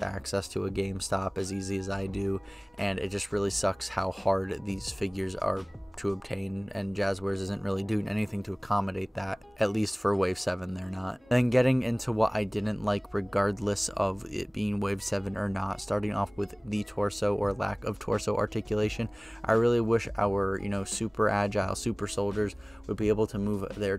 access to a GameStop as easy as I do, and it just really sucks how hard these figures are to obtain, and Jazwares isn't really doing anything to accommodate that, at least for Wave 7 they're not. Then getting into what I didn't like regardless of it being Wave 7 or not, starting off with the torso or lack of torso articulation, I really wish our, you know, super agile super soldiers would be able to move their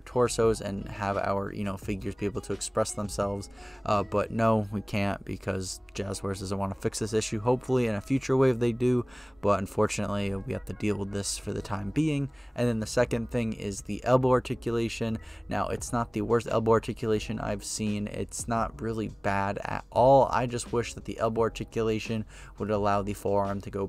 torsos and have our, you know, figures be able to express themselves, uh, but no, we can't because Jazwares doesn't want to fix this issue. Hopefully in a future wave they do, but unfortunately we have to deal with this for the time being. And then the second thing is the elbow articulation. Now it's not the worst elbow articulation I've seen. It's not really bad at all. I just wish that the elbow articulation would allow the forearm to go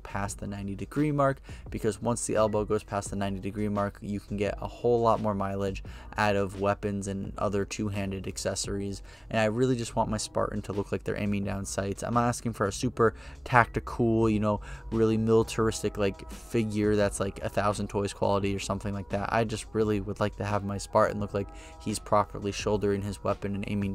past the 90 degree mark because once the elbow goes past the 90 degree mark, you can get a whole lot more mileage out of weapons and other two-handed accessories. And I really just want my Spartan to look like they're aiming down sights. I'm asking for a super tactical, you know, really militaristic like figure that's like a thousand toys quality or something like that. I just really would like to have my Spartan look like he's properly shouldering his weapon and aiming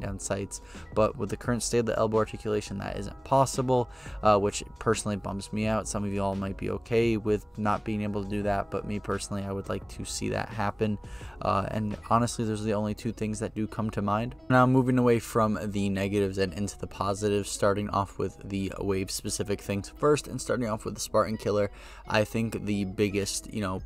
down sights. But with the current state of the elbow articulation, that isn't possible, uh, which personally bums me out. Some of you all might be okay with not being able to do that, but me personally, I would like to see that happen. Uh, and honestly, those are the only two things that do come to mind. Now, moving away from the negatives and into the positives, starting off with the wave specific things first, and starting off with the Spartan Killer, I think the biggest, you know,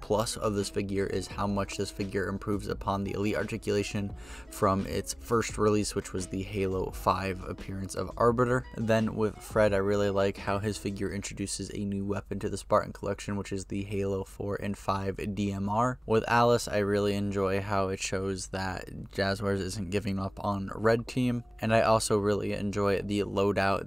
plus of this figure is how much this figure improves upon the Elite articulation from its first release, which was the Halo 5 appearance of Arbiter. Then with Fred, I really like how his figure introduces a new weapon to the Spartan collection, which is the Halo 4 and 5 DMR. With Alice, I really enjoy how it shows that Jazwares isn't giving up on Red Team, and I also really enjoy the loadout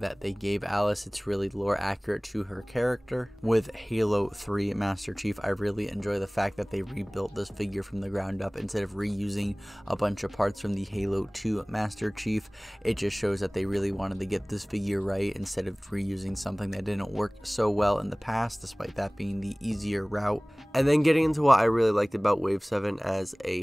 that they gave Alice. It's really lore accurate to her character. With Halo 3 Master Chief, I really enjoy the fact that they rebuilt this figure from the ground up instead of reusing a bunch of parts from the Halo 2 Master Chief. It just shows that they really wanted to get this figure right instead of reusing something that didn't work so well in the past, despite that being the easier route. And then getting into what I really liked about Wave 7 as a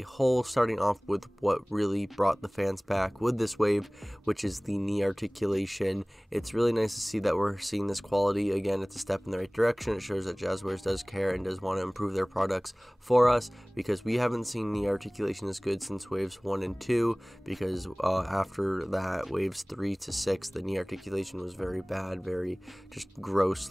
whole, starting off with what really brought the fans back with this wave, which is the knee articulation. It's really nice to see that we're seeing this quality. Again, it's a step in the right direction. It shows that Jazwares does care and does want to improve their products for us because we haven't seen knee articulation as good since waves 1 and 2 because uh, after that, waves 3 to 6, the knee articulation was very bad, very just gross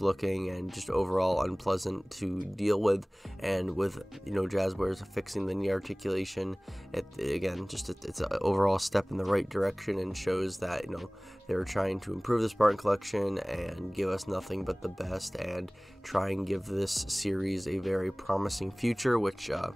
looking and just overall unpleasant to deal with. And with, you know, Jazwares fixing the knee articulation, it, again, just a, it's an overall step in the right direction and shows that, you know, they're trying to improve the Spartan collection and give us nothing but the best and try and give this series a very promising future, which uh,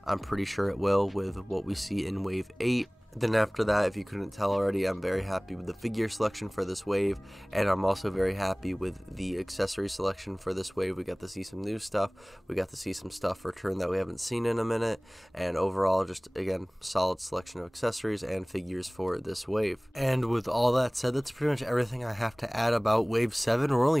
I'm pretty sure it will with what we see in Wave 8 then after that, if you couldn't tell already, I'm very happy with the figure selection for this wave, and I'm also very happy with the accessory selection for this wave. We got to see some new stuff, we got to see some stuff return that we haven't seen in a minute, and overall, just again, solid selection of accessories and figures for this wave. And with all that said, that's pretty much everything I have to add about Wave 7. We're only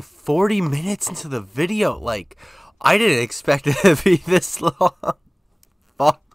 40 minutes into the video, like, I didn't expect it to be this long. Fuck.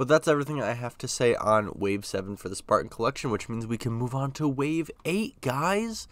But that's everything I have to say on Wave 7 for the Spartan Collection, which means we can move on to Wave 8, guys.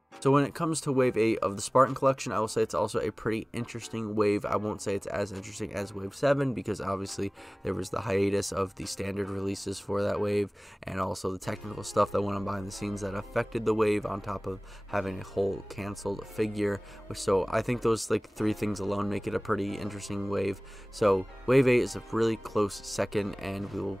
So when it comes to Wave 8 of the Spartan Collection, I will say it's also a pretty interesting wave. I won't say it's as interesting as Wave 7 because obviously there was the hiatus of the standard releases for that wave and also the technical stuff that went on behind the scenes that affected the wave on top of having a whole canceled figure. So I think those like three things alone make it a pretty interesting wave. So Wave 8 is a really close second and we will,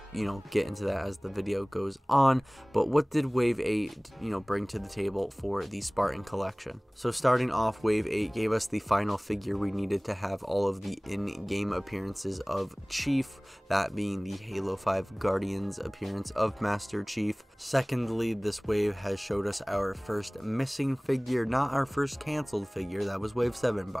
you know, get into that as the video goes on. But what did Wave 8, you know, bring to the table for the Spartan Spartan collection. So starting off, Wave 8 gave us the final figure we needed to have all of the in-game appearances of Chief, that being the Halo 5 Guardians appearance of Master Chief. Secondly, this wave has showed us our first missing figure, not our first canceled figure, that was Wave 7, but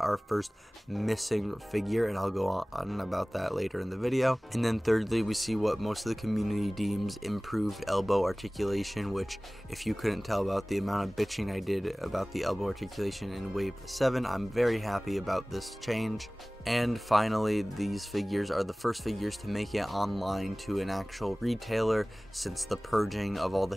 our first missing figure, and I'll go on about that later in the video. And then thirdly, we see what most of the community deems improved elbow articulation, which if you couldn't tell about the amount of bitching I did about the elbow articulation in Wave 7. I'm very happy about this change. And finally, these figures are the first figures to make it online to an actual retailer since the purging of all the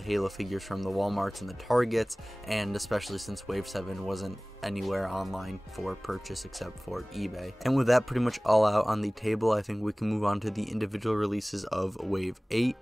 Halo figures from the Walmarts and the Targets, and especially since Wave 7 wasn't anywhere online for purchase except for eBay. And with that pretty much all out on the table, I think we can move on to the individual releases of Wave 8.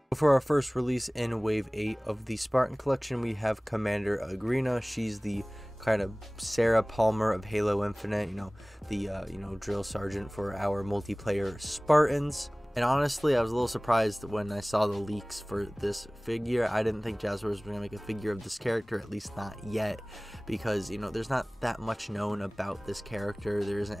For our first release in Wave 8 of the Spartan Collection, we have Commander Agryna. She's the kind of Sarah Palmer of Halo Infinite, you know, the, uh, you know, drill sergeant for our multiplayer Spartans. And honestly, I was a little surprised when I saw the leaks for this figure. I didn't think Jazwares was going to make a figure of this character, at least not yet, because, you know, there's not that much known about this character. There isn't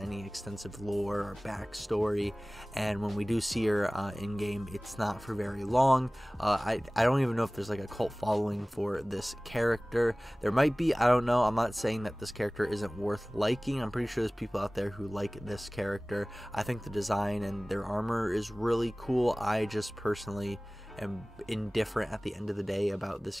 any extensive lore or backstory, and when we do see her uh, in-game, it's not for very long. Uh, I, I don't even know if there's like a cult following for this character. There might be, I don't know. I'm not saying that this character isn't worth liking. I'm pretty sure there's people out there who like this character. I think the design and their armor is really cool. I just personally am indifferent at the end of the day about this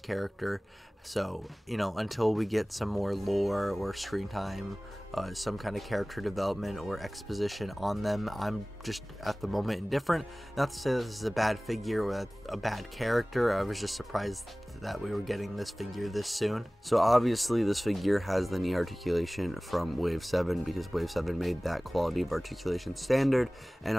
character. So, you know, until we get some more lore or screen time, uh, some kind of character development or exposition on them, I'm just at the moment indifferent. Not to say this is a bad figure or a bad character, I was just surprised that we were getting this figure this soon. So obviously this figure has the knee articulation from Wave 7 because Wave 7 made that quality of articulation standard and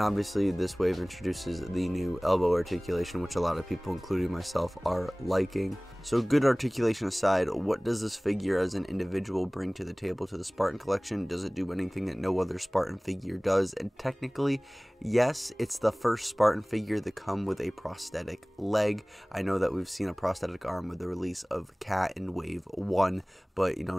obviously this wave introduces the new elbow articulation which a lot of people including myself are liking. So good articulation aside, what does this figure as an individual bring to the table to the Spartan collection? Does it do anything that no other Spartan figure does? And technically, yes, it's the first Spartan figure to come with a prosthetic leg. I know that we've seen a prosthetic arm with the release of Cat in Wave 1, but you know,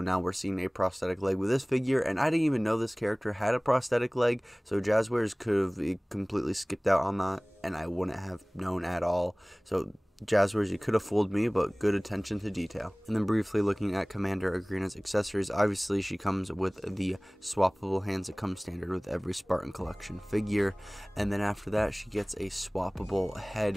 now we're seeing a prosthetic leg with this figure, and I didn't even know this character had a prosthetic leg, so Jazwares could have completely skipped out on that and I wouldn't have known at all. So Jazwares, you could have fooled me, but good attention to detail. And then briefly looking at Commander Agryna's accessories, obviously she comes with the swappable hands that come standard with every Spartan Collection figure. And then after that, she gets a swappable head,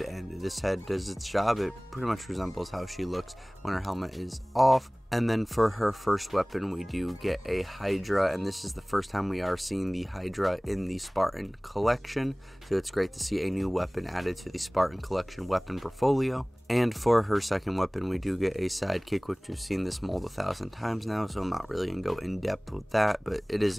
and this head does its job. It pretty much resembles how she looks when her helmet is off. And then for her first weapon, we do get a Hydra, and this is the first time we are seeing the Hydra in the Spartan collection. So it's great to see a new weapon added to the Spartan collection weapon portfolio. And for her second weapon, we do get a sidekick, which we've seen this mold a thousand times now, so I'm not really going to go in depth with that, but it is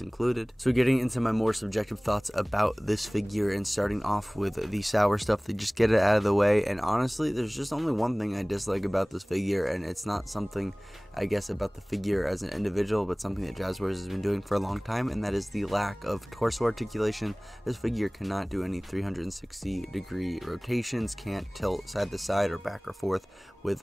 included. So getting into my more subjective thoughts about this figure and starting off with the sour stuff to just get it out of the way. And honestly, there's just only one thing I dislike about this figure, and it's not something I guess, about the figure as an individual, but something that Jazwares has been doing for a long time, and that is the lack of torso articulation. This figure cannot do any 360 degree rotations, can't tilt side to side or back or forth with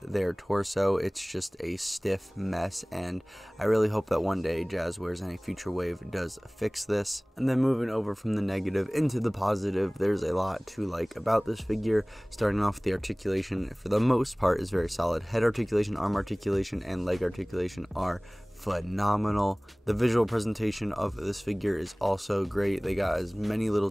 their torso. It's just a stiff mess, and I really hope that one day Jazwares any future wave does fix this. And then moving over from the negative into the positive, there's a lot to like about this figure. Starting off, the articulation for the most part is very solid. Head articulation, arm articulation, and leg articulation are phenomenal. The visual presentation of this figure is also great. They got as many little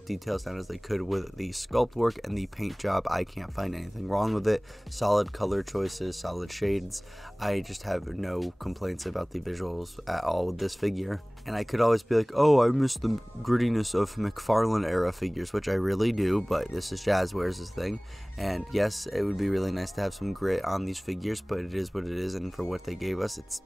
details down as they could with the sculpt work and the paint job. I can't find anything wrong with it. Solid color choices, solid shades. I just have no complaints about the visuals at all with this figure. And I could always be like, oh, I miss the grittiness of McFarlane era figures, which I really do, but this is Jazwares' thing. And yes, it would be really nice to have some grit on these figures, but it is what it is, and for what they gave us, it's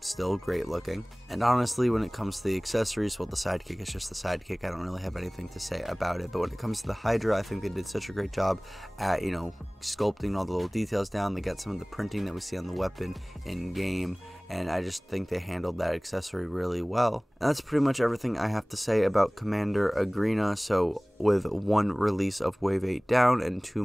still great looking. And honestly, when it comes to the accessories, well, the sidekick is just the sidekick. I don't really have anything to say about it. But when it comes to the Hydra, I think they did such a great job at, you know, sculpting all the little details down. They got some of the printing that we see on the weapon in game and I just think they handled that accessory really well. And that's pretty much everything I have to say about Commander Agryna, So with one release of Wave 8 down and two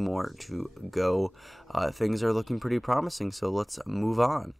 more to go, uh, things are looking pretty promising. So let's move on.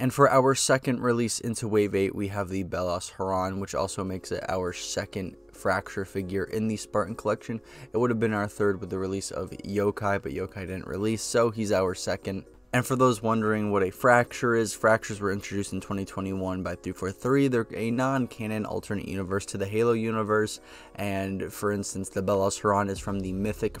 And for our second release into Wave 8, we have the Belos Heran, which also makes it our second Fracture figure in the Spartan collection. It would have been our third with the release of Yokai, but Yokai didn't release, so he's our second. And for those wondering what a fracture is, fractures were introduced in 2021 by 343. They're a non-canon alternate universe to the Halo universe. And for instance, the Belos Heran is from the Mythic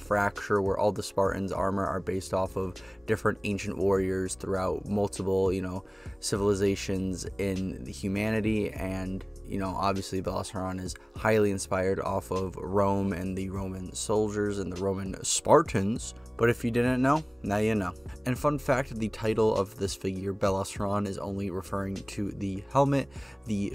fracture where all the Spartans' armor are based off of different ancient warriors throughout multiple, you know, civilizations in humanity. And you know, obviously Belos Heran is highly inspired off of Rome and the Roman soldiers and the Roman Spartans. But if you didn't know, now you know. And fun fact, the title of this figure, Belos Heran, is only referring to the helmet. The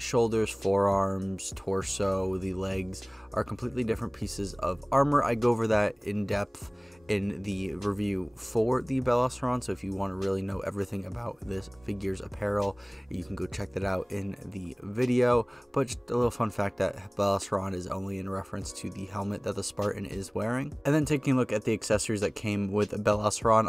shoulders, forearms, torso, the legs are completely different pieces of armor. I go over that in depth in the review for the Belos Heran. So if you want to really know everything about this figure's apparel, you can go check that out in the video. But just a little fun fact that Belos Heran is only in reference to the helmet that the Spartan is wearing. And then taking a look at the accessories that came with Belos Heran,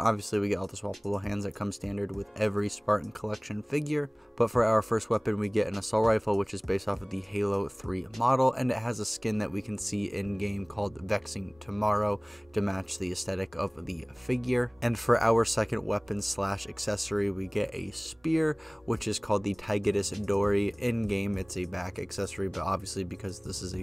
obviously we get all the swappable hands that come standard with every Spartan collection figure. But for our first weapon, we get an assault rifle, which is based off of the Halo 3 model, and it has a skin that we can see in game called Vexing Tomorrow to match the aesthetic of the figure. And for our second weapon slash accessory, we get a spear, which is called the Tygadus Dory. In game, it's a back accessory, but obviously because this is a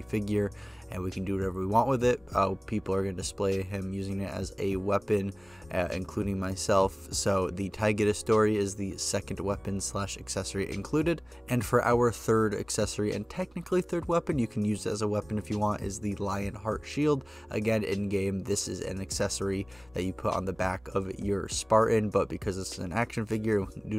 figure and we can do whatever we want with it, uh, people are going to display him using it as a weapon uh, including myself. So the Tygadus Dory is the second weapon slash accessory included. And for our third accessory and technically third weapon, you can use as a weapon if you want, is the Lion Heart Shield. Again, in game, this is an accessory that you put on the back of your Spartan, but because it's an action figure, we can do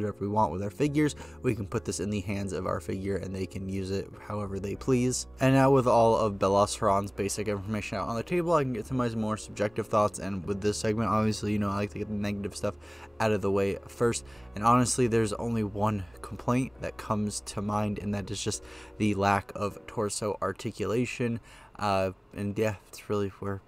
whatever we want with our figures, we can put this in the hands of our figure and they can use it however they please. And now with all of Belos Heran's basic information out on the table, I can get to my more subjective thoughts. And with this segment, obviously, you know, I like to get the negative stuff out of the way first. And honestly, there's only one complaint that comes to mind, and that is just the lack of torso articulation. Uh, and yeah, it's really where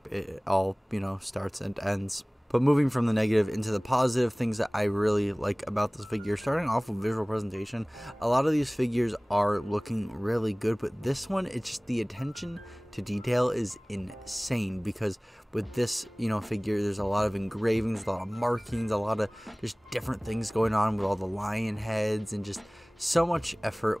it all, you know, starts and ends. But moving from the negative into the positive, things that I really like about this figure, starting off with visual presentation, a lot of these figures are looking really good, but this one, it's just the attention to detail is insane because with this, you know, figure, there's a lot of engravings, a lot of markings, a lot of just different things going on with all the lion heads and just so much effort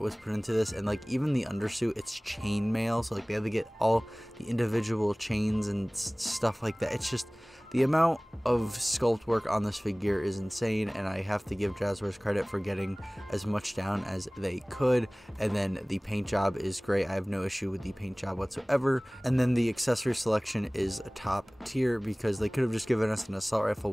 was put into this. And like even the undersuit it's chainmail so like they had to get all the individual chains and stuff like that. It's just the amount of sculpt work on this figure is insane, and I have to give Jazwares credit for getting as much down as they could. And then the paint job is great. I have no issue with the paint job whatsoever. And then the accessory selection is top tier because they could have just given us an assault rifle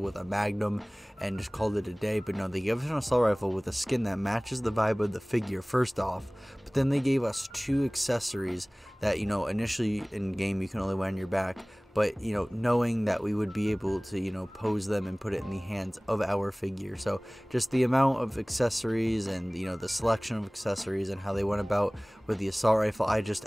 with a magnum and just called it a day. But no, they gave us an assault rifle with a skin that matches the vibe of the figure, first off. But then they gave us two accessories that, you know, initially in game you can only wear on your back but you know knowing that we would be able to you know pose them and put it in the hands of our figure. So just the amount of accessories and you know the selection of accessories and how they went about with the assault rifle i just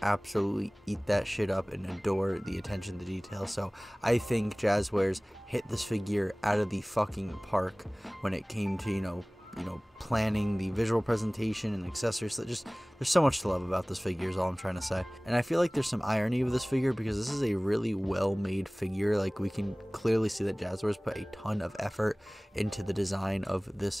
absolutely eat that shit up and adore the attention to detail. So i think Jazwares hit this figure out of the fucking park when it came to you know you know planning the visual presentation and accessories. That just there's so much to love about this figure is all i'm trying to say. And i feel like there's some irony with this figure because this is a really well made figure. Like we can clearly see that Jazwares put a ton of effort into the design of this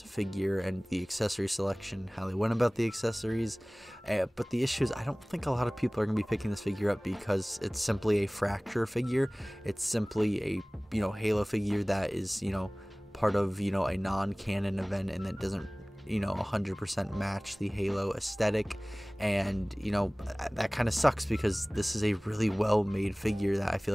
figure and the accessory selection how they went about the accessories. Uh, but the issue is i don't think a lot of people are going to be picking this figure up because it's simply a fracture figure. It's simply a you know halo figure that is you know part of you know a non-canon event and that doesn't you know 100% match the halo aesthetic. And you know that kind of sucks because this is a really well made figure that i feel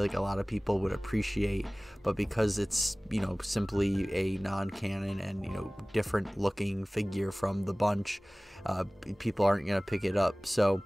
like a lot of people would appreciate. But because it's you know simply a non-canon and you know different looking figure from the bunch uh, people aren't going to pick it up. So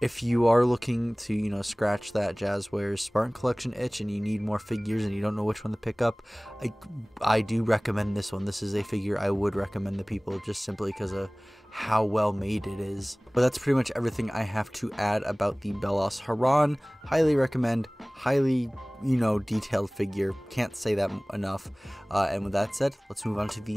if you are looking to, you know, scratch that Jazwares Spartan Collection itch and you need more figures and you don't know which one to pick up, I, I do recommend this one. This is a figure I would recommend the people just simply because of how well made it is. But that's pretty much everything I have to add about the Belos Heran. Highly recommend, highly, you know, detailed figure. Can't say that enough. Uh, and with that said, let's move on to the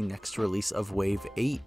next release of Wave 8.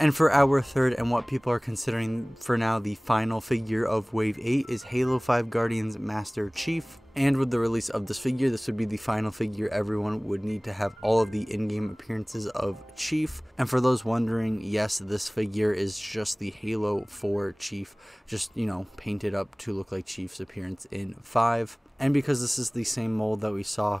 And for our third and what people are considering for now the final figure of Wave 8 is Halo 5 Guardians Master Chief. And with the release of this figure, this would be the final figure everyone would need to have all of the in-game appearances of Chief. And for those wondering, yes, this figure is just the Halo 4 Chief, just, you know, painted up to look like Chief's appearance in 5. And because this is the same mold that we saw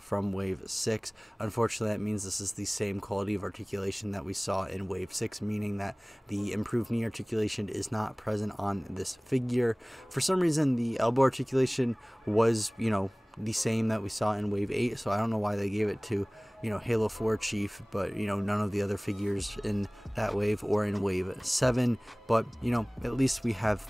from Wave 6, unfortunately that means this is the same quality of articulation that we saw in Wave 6, meaning that the improved knee articulation is not present on this figure. For some reason, the elbow articulation was, you know, the same that we saw in Wave 8, so I don't know why they gave it to you know, Halo 4 Chief, but, you know, none of the other figures in that wave or in wave 7. But, you know, at least we have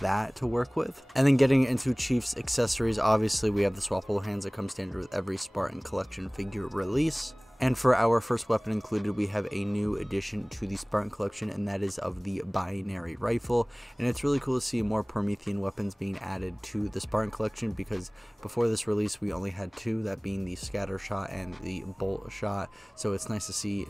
that to work with. And then getting into Chief's accessories, obviously we have the swappable hands that come standard with every Spartan Collection figure release. And for our first weapon included, we have a new addition to the Spartan collection, and that is of the binary rifle. And it's really cool to see more Promethean weapons being added to the Spartan collection because before this release, we only had two, that being the scatter shot and the bolt shot. So it's nice to see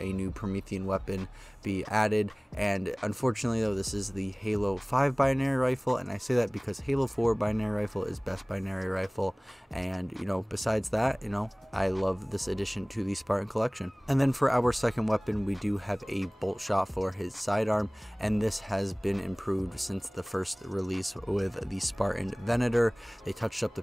a new Promethean weapon be added. And unfortunately, though, this is the Halo 5 binary rifle, and I say that because Halo 4 binary rifle is best binary rifle. And you know, besides that, you know, I love this addition to the Spartan collection collection. And then for our second weapon, we do have a bolt shot for his sidearm, and this has been improved since the first release with the Spartan Venator. They touched up the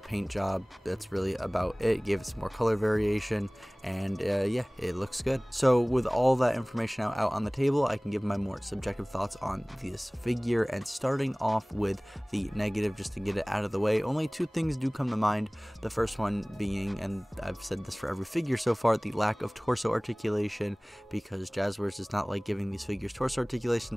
paint job, that's really about it, gave it some more color variation, and uh, yeah, it looks good. So with all that information out, out on the table, I can give my more subjective thoughts on this figure, and starting off with the negative, just to get it out of the way, only two things do come to mind. The first one being, and I've said this for every figure so far, the lack of torso articulation because Jazwares does not like giving these figures torso articulation,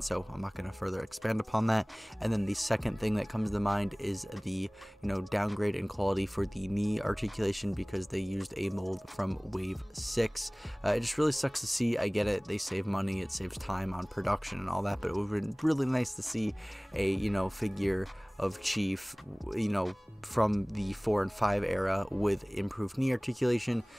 so I'm not going to further expand upon that. And then the second thing that comes to mind is the, you know, downgrade in quality for the knee articulation because they used a mold from Wave 6. Uh, it just really sucks to see. I get it. They save money. It saves time on production and all that, but it would have been really nice to see a, you know, figure of Chief, you know, from the 4 and 5 era with improved knee articulation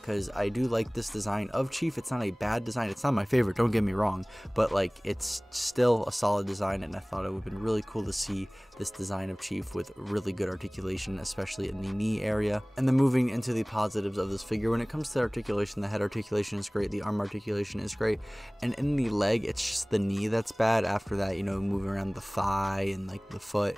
because I do like this design of Chief. It's not a bad design. It's not my favorite, don't get me wrong, but like it's still a solid design and I thought it would have been really cool to see this design of Chief with really good articulation, especially in the knee area. And then moving into the positives of this figure, when it comes to articulation, the head articulation is great, the arm articulation is great, and in the leg, it's just the knee that's bad. After that, you know, moving around the thigh and like the foot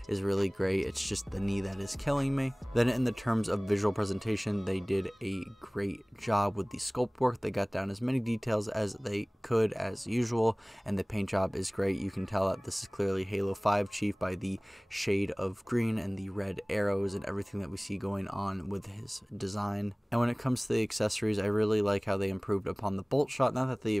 is really great. It's just the knee that is killing me. Then in the terms of visual presentation, they did a great job with the sculpt work. They got down as many details as they could as usual, and the paint job is great. You can tell that this is clearly Halo 5 Chief by the shade of green and the red arrows and everything that we see going on with his design. And when it comes to the accessories, I really like how they improved upon the bolt shot. Not that the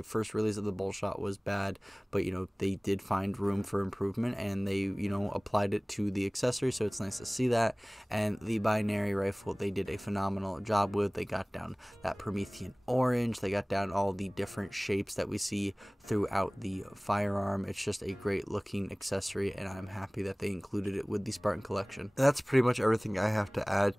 first release of the bolt shot was bad, but you know, they did find room for improvement and they, you know, applied it to the accessory, so it's nice to see that. And the binary rifle, they did a phenomenal job with. They got down that Promethean orange. They got down all the different shapes that we see throughout the firearm. It's just a great looking accessory, and I'm happy that they included it with the Spartan collection. That's pretty much everything I have to add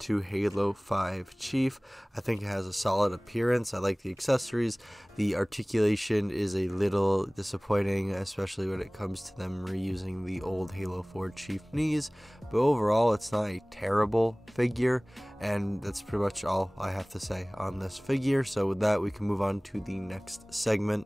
to Halo 5 Chief. I think it has a solid appearance. I like the accessories. The articulation is a little disappointing, especially when it comes to them reusing the old Halo 4 Chief knees. But overall, it's not a terrible figure, and that's pretty much all I have to say on this figure. So with that, we can move on to the next segment.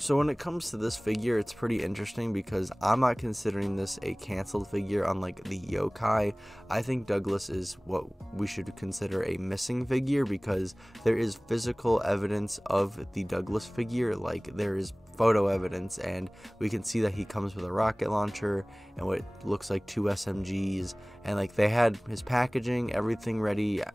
So when it comes to this figure, it's pretty interesting because I'm not considering this a canceled figure unlike the yokai. I think Douglas is what we should consider a missing figure because there is physical evidence of the Douglas figure, like there is photo evidence and we can see that he comes with a rocket launcher and what looks like two SMGs and like they had his packaging everything ready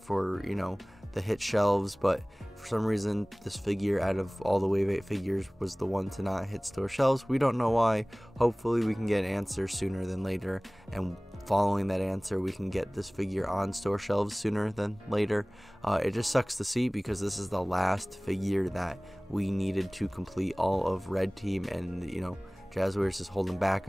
for you know the hit shelves, but for some reason, this figure out of all the Wave 8 figures was the one to not hit store shelves. We don't know why. Hopefully, we can get an answer sooner than later, and following that answer, we can get this figure on store shelves sooner than later. Uh, it just sucks to see because this is the last figure that we needed to complete all of Red Team, and you know, Jazwares is holding back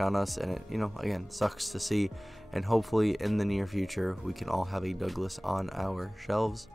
on us, and it, you know, again, sucks to see. And hopefully, in the near future, we can all have a Douglas on our shelves.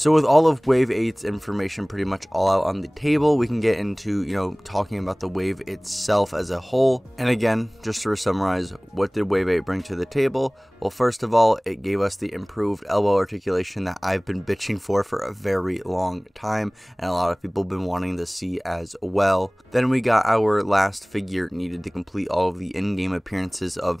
So with all of Wave 8's information pretty much all out on the table, we can get into, you know, talking about the Wave itself as a whole. And again, just to summarize, what did Wave 8 bring to the table? Well, first of all, it gave us the improved elbow articulation that I've been bitching for for a very long time, and a lot of people have been wanting to see as well. Then we got our last figure needed to complete all of the in-game appearances of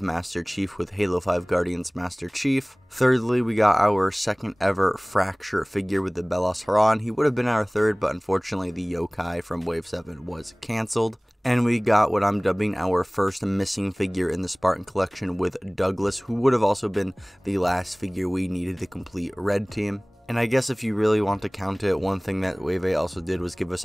Master Chief with Halo 5 Guardians Master Chief. Thirdly, we got our second ever Fracture figure with the Belos Heran. He would have been our third, but unfortunately the Yokai from Wave 7 was cancelled. And we got what I'm dubbing our first missing figure in the Spartan collection with Douglas, who would have also been the last figure we needed to complete Red Team. And I guess if you really want to count it, one thing that Wave 8 also did was give us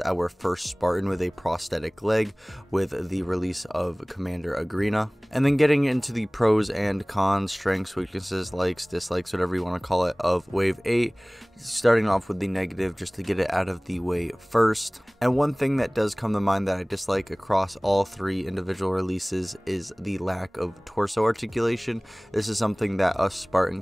our first Spartan with a prosthetic leg with the release of Commander Agryna. And then getting into the pros and cons, strengths, weaknesses, likes, dislikes, whatever you want to call it, of Wave 8. Starting off with the negative just to get it out of the way first. And one thing that does come to mind that I dislike across all three individual releases is the lack of torso articulation. This is something that us Spartan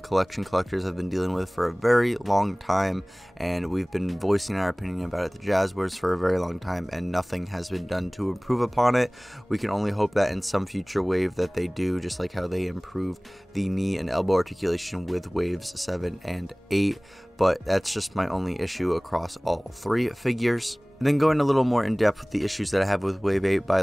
collection collectors have been dealing with for a very long time, and we've been voicing our opinion about it the Jazwares for a very long time, and nothing has been done to improve upon it. We can only hope that in some future wave that they do, just like how they improved the knee and elbow articulation with waves 7 and 8, but that's just my only issue across all three figures. And then going a little more in depth with the issues that I have with Wave 8 by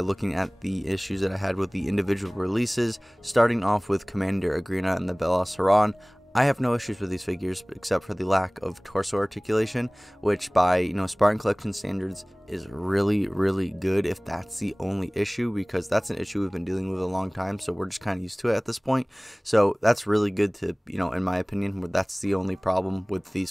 looking at the issues that I had with the individual releases, starting off with Commander Agryna and the Belos Heran. I have no issues with these figures except for the lack of torso articulation, which by, you know, Spartan Collection standards is really, really good if that's the only issue because that's an issue we've been dealing with a long time, so we're just kind of used to it at this point. So that's really good to, you know, in my opinion, where that's the only problem with these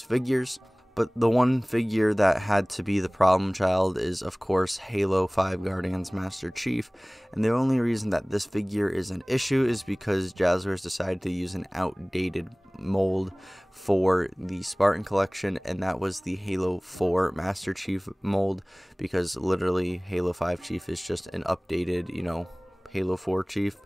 figures. But the one figure that had to be the problem child is, of course, Halo 5 Guardians Master Chief. And the only reason that this figure is an issue is because Jazwares decided to use an outdated mold for the Spartan collection, and that was the Halo 4 Master Chief mold, because literally Halo 5 Chief is just an updated, you know, Halo 4 Chief,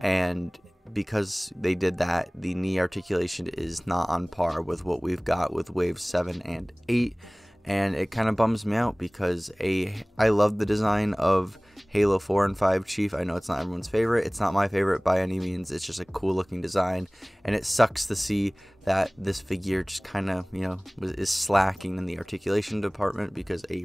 and because they did that, the knee articulation is not on par with what we've got with Wave 7 and 8, and it kind of bums me out because a I love the design of Halo 4 and 5 Chief. I know it's not everyone's favorite. It's not my favorite by any means. It's just a cool looking design. And it sucks to see that this figure just kind of, you know, is slacking in the articulation department because a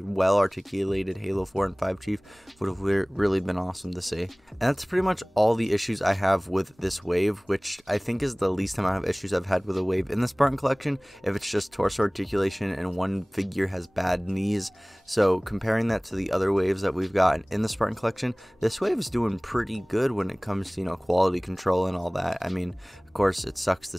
well articulated Halo 4 and 5 Chief would have really been awesome to see. And that's pretty much all the issues I have with this wave, which I think is the least amount of issues I've had with a wave in the Spartan collection. If it's just torso articulation and one figure has bad knees. So comparing that to the other waves that we've gotten in the Spartan collection, this wave is doing pretty good when it comes to, you know, quality control and all that. I mean, of course, it sucks to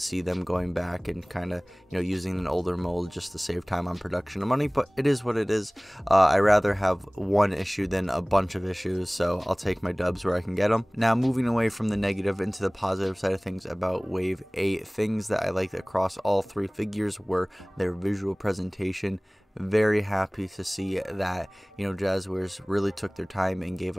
see them going back and kind of, you know, using an older mold just to save time on production and money, but it is what it is. Uh, I rather have one issue than a bunch of issues, so I'll take my dubs where I can get them. Now, moving away from the negative into the positive side of things about Wave 8, things that I liked across all three figures were their visual presentation, very happy to see that you know Jazwares really took their time and gave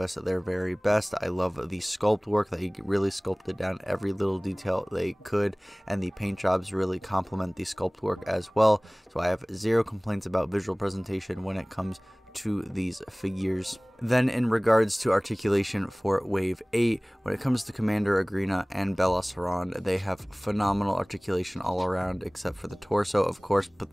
us their very best. I love the sculpt work they really sculpted down every little detail they could, and the paint jobs really complement the sculpt work as well. So I have zero complaints about visual presentation when it comes to these figures. Then in regards to articulation for Wave 8, when it comes to Commander Agryna and Belos Heran, they have phenomenal articulation all around except for the torso, of course, but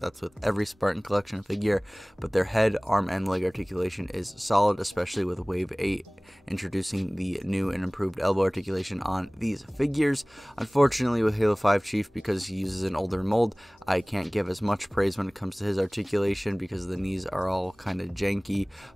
that's with every Spartan collection figure. But their head, arm, and leg articulation is solid, especially with Wave 8 introducing the new and improved elbow articulation on these figures. Unfortunately, with Halo 5 Chief, because he uses an older mold, I can't give as much praise when it comes to his articulation because the knees are all kind of janky,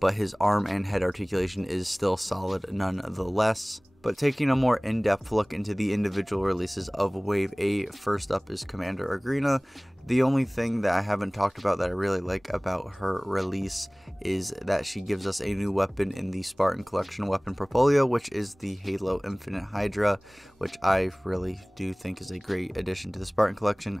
but his arm and head articulation is still solid nonetheless. But taking a more in-depth look into the individual releases of Wave 8, first up is Commander Agryna. The only thing that I haven't talked about that I really like about her release is that she gives us a new weapon in the Spartan Collection weapon portfolio, which is the Halo Infinite Hydra, which I really do think is a great addition to the Spartan Collection.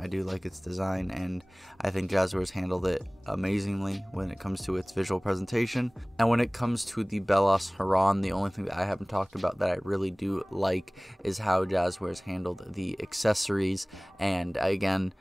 I do like its design, and I think Jazwares handled it amazingly when it comes to its visual presentation. And when it comes to the Belos Heran, the only thing that I haven't talked about that I really do like is how Jazwares handled the accessories, and again,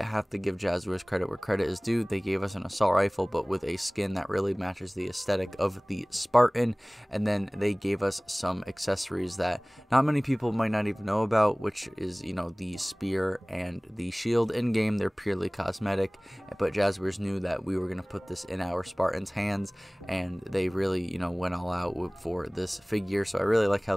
have to give Jazwares credit where credit is due. They gave us an assault rifle, but with a skin that really matches the aesthetic of the Spartan. And then they gave us some accessories that not many people might not even know about, which is, you know, the spear and the shield in game. They're purely cosmetic, but Jazwares knew that we were going to put this in our Spartans' hands, and they really, you know, went all out for this figure. So I really like how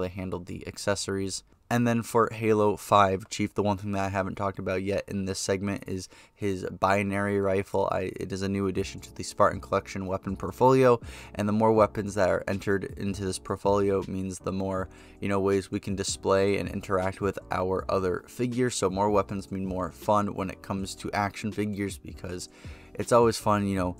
they handled the accessories. And then for Halo 5 Chief, the one thing that I haven't talked about yet in this segment is his binary rifle. I, it is a new addition to the Spartan Collection weapon portfolio, and the more weapons that are entered into this portfolio means the more you know ways we can display and interact with our other figures. So more weapons mean more fun when it comes to action figures because it's always fun, you know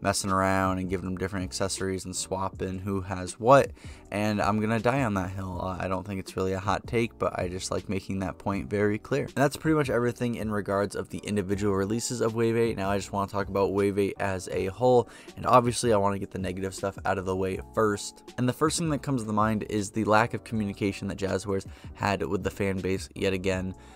messing around and giving them different accessories and swapping who has what. And I'm going to die on that hill. Uh, I don't think it's really a hot take, but I just like making that point very clear. And that's pretty much everything in regards of the individual releases of Wave 8. Now I just want to talk about Wave 8 as a whole. And obviously I want to get the negative stuff out of the way first. And the first thing that comes to mind is the lack of communication that Jazwares had with the fan base yet again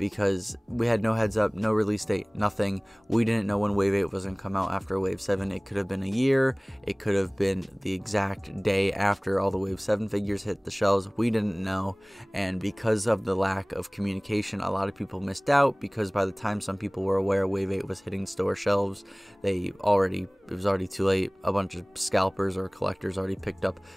because we had no heads up, no release date, nothing. We didn't know when Wave 8 was going to come out after Wave 7. It could have been a year, it could have been the exact day after all the Wave 7 figures hit the shelves. We didn't know, and because of the lack of communication, a lot of people missed out because by the time some people were aware Wave 8 was hitting store shelves, they already it was already too late. A bunch of scalpers or collectors already picked up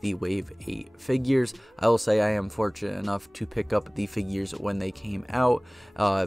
the Wave 8 figures. I will say I am fortunate enough to pick up the figures when they came out. Uh,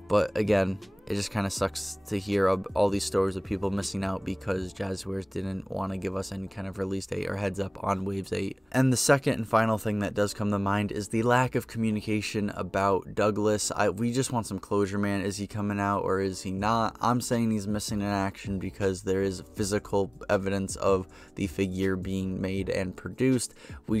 but again, it just kind of sucks to hear all these stories of people missing out because Jazwares didn't want to give us any kind of release date or heads up on Waves 8. And the second and final thing that does come to mind is the lack of communication about Douglas. I, we just want some closure, man. Is he coming out or is he not? I'm saying he's missing in action because there is physical evidence of the figure being made and produced. We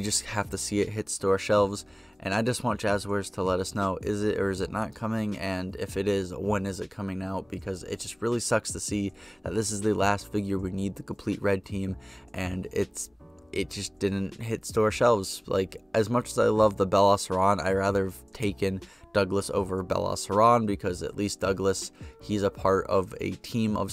just have to see it hit store shelves and I just want Jazwares to let us know is it or is it not coming, and if it is, when is it coming out? Because it just really sucks to see that this is the last figure we need the complete red team, and it's it just didn't hit store shelves. Like as much as I love the Belos Heran, I'd rather have taken Douglas over Belos Heran because at least Douglas, he's a part of a team of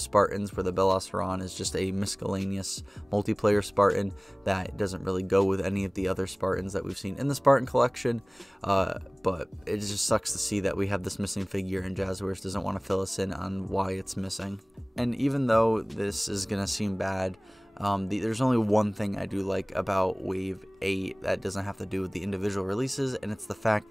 Spartans where the Belos Heran is just a miscellaneous multiplayer Spartan that doesn't really go with any of the other Spartans that we've seen in the Spartan collection. Uh, but it just sucks to see that we have this missing figure and Jazwares doesn't want to fill us in on why it's missing. And even though this is going to seem bad, um, the, there's only one thing I do like about Wave 8 that doesn't have to do with the individual releases, and it's the fact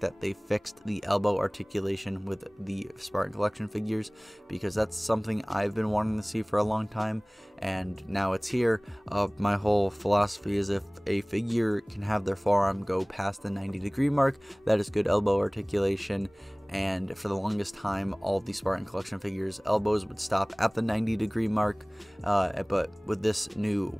that they fixed the elbow articulation with the Spartan Collection figures, because that's something I've been wanting to see for a long time, and now it's here. Uh, my whole philosophy is if a figure can have their forearm go past the 90 degree mark, that is good elbow articulation, and for the longest time all the Spartan collection figures elbows would stop at the 90 degree mark uh, but with this new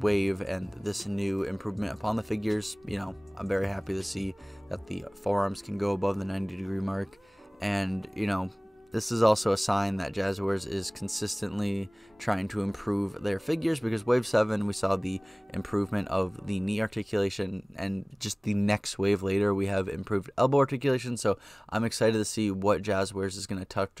wave and this new improvement upon the figures you know I'm very happy to see that the forearms can go above the 90 degree mark. And you know this is also a sign that Jazwares is consistently trying to improve their figures because Wave 7 we saw the improvement of the knee articulation and just the next wave later we have improved elbow articulation. So I'm excited to see what Jazwares is going to touch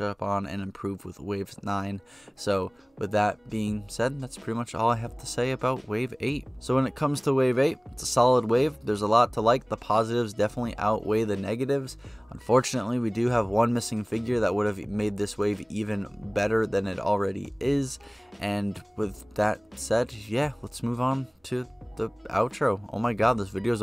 up on and improve with Wave 9 so with that being said that's pretty much all I have to say about Wave 8 so when it comes to Wave 8 it's a solid wave. There's a lot to like. The positives definitely outweigh the negatives. Unfortunately we do have one missing figure that would have made this wave even better than it already is and with that said, yeah, let's move on to the outro. Oh my god, this video is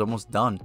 almost done.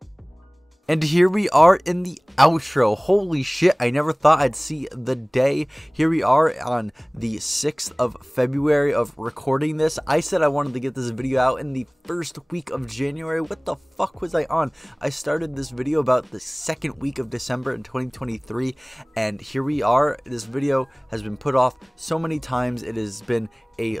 And here we are in the outro. Holy shit, I never thought I'd see the day. Here we are on the 6th of February of recording this. I said I wanted to get this video out in the first week of January. What the fuck was I on? I started this video about the second week of December in 2023, and here we are. This video has been put off so many times. It has been a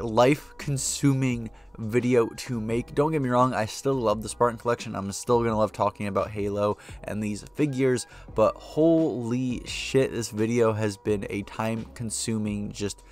life-consuming video to make. Don't get me wrong, I still love the Spartan collection. I'm still going to love talking about Halo and these figures, but holy shit, this video has been a time-consuming just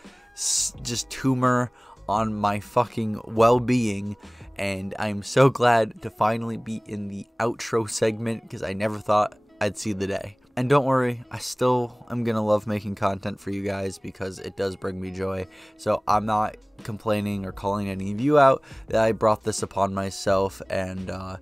just tumor on my fucking well-being and I'm so glad to finally be in the outro segment because I never thought I'd see the day. And don't worry, I still am going to love making content for you guys because it does bring me joy. So I'm not complaining or calling any of you out that I brought this upon myself. And uh,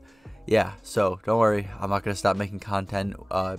yeah, so don't worry, I'm not going to stop making content. Uh,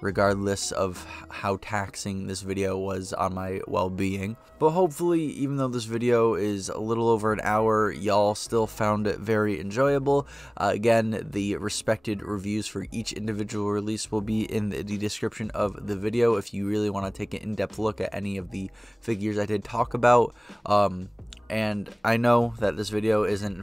regardless of how taxing this video was on my well-being. But hopefully, even though this video is a little over an hour, y'all still found it very enjoyable. Uh, again, the respected reviews for each individual release will be in the description of the video if you really want to take an in-depth look at any of the figures I did talk about. Um, and I know that this video isn't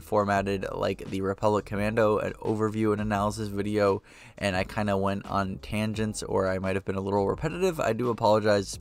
formatted like the Republic Commando an overview and analysis video and I kind of went on tangents or I might have been a little repetitive. I do apologize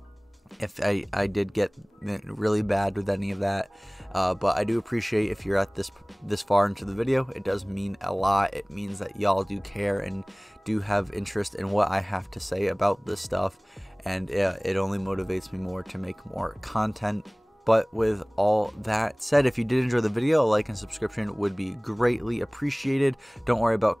if I, I did get really bad with any of that. Uh, but I do appreciate if you're at this this far into the video. It does mean a lot. It means that y'all do care and do have interest in what I have to say about this stuff. And uh, it only motivates me more to make more content but with all that said, if you did enjoy the video, a like and subscription would be greatly appreciated. Don't worry about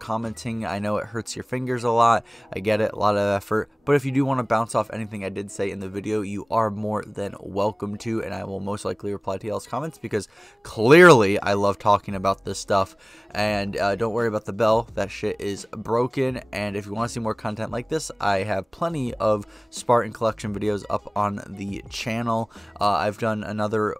commenting. I know it hurts your fingers a lot. I get it, a lot of effort. But if you do want to bounce off anything I did say in the video, you are more than welcome to, and I will most likely reply to y'all's comments because clearly I love talking about this stuff. And uh, don't worry about the bell, that shit is broken. And if you want to see more content like this, I have plenty of Spartan collection videos up on the channel. Uh, I've done another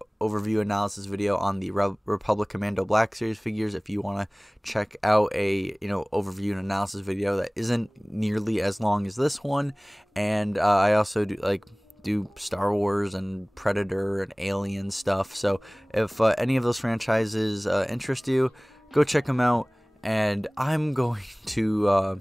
overview analysis video on the Re Republic Commando Black Series figures. If you want to check out a you know overview and analysis video that isn't nearly as long as this one. And uh, I also do like do Star Wars and Predator and Alien stuff. So if uh, any of those franchises uh, interest you go check them out. And I'm going to uh,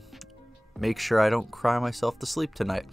make sure I don't cry myself to sleep tonight.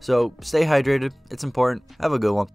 So stay hydrated. It's important. Have a good one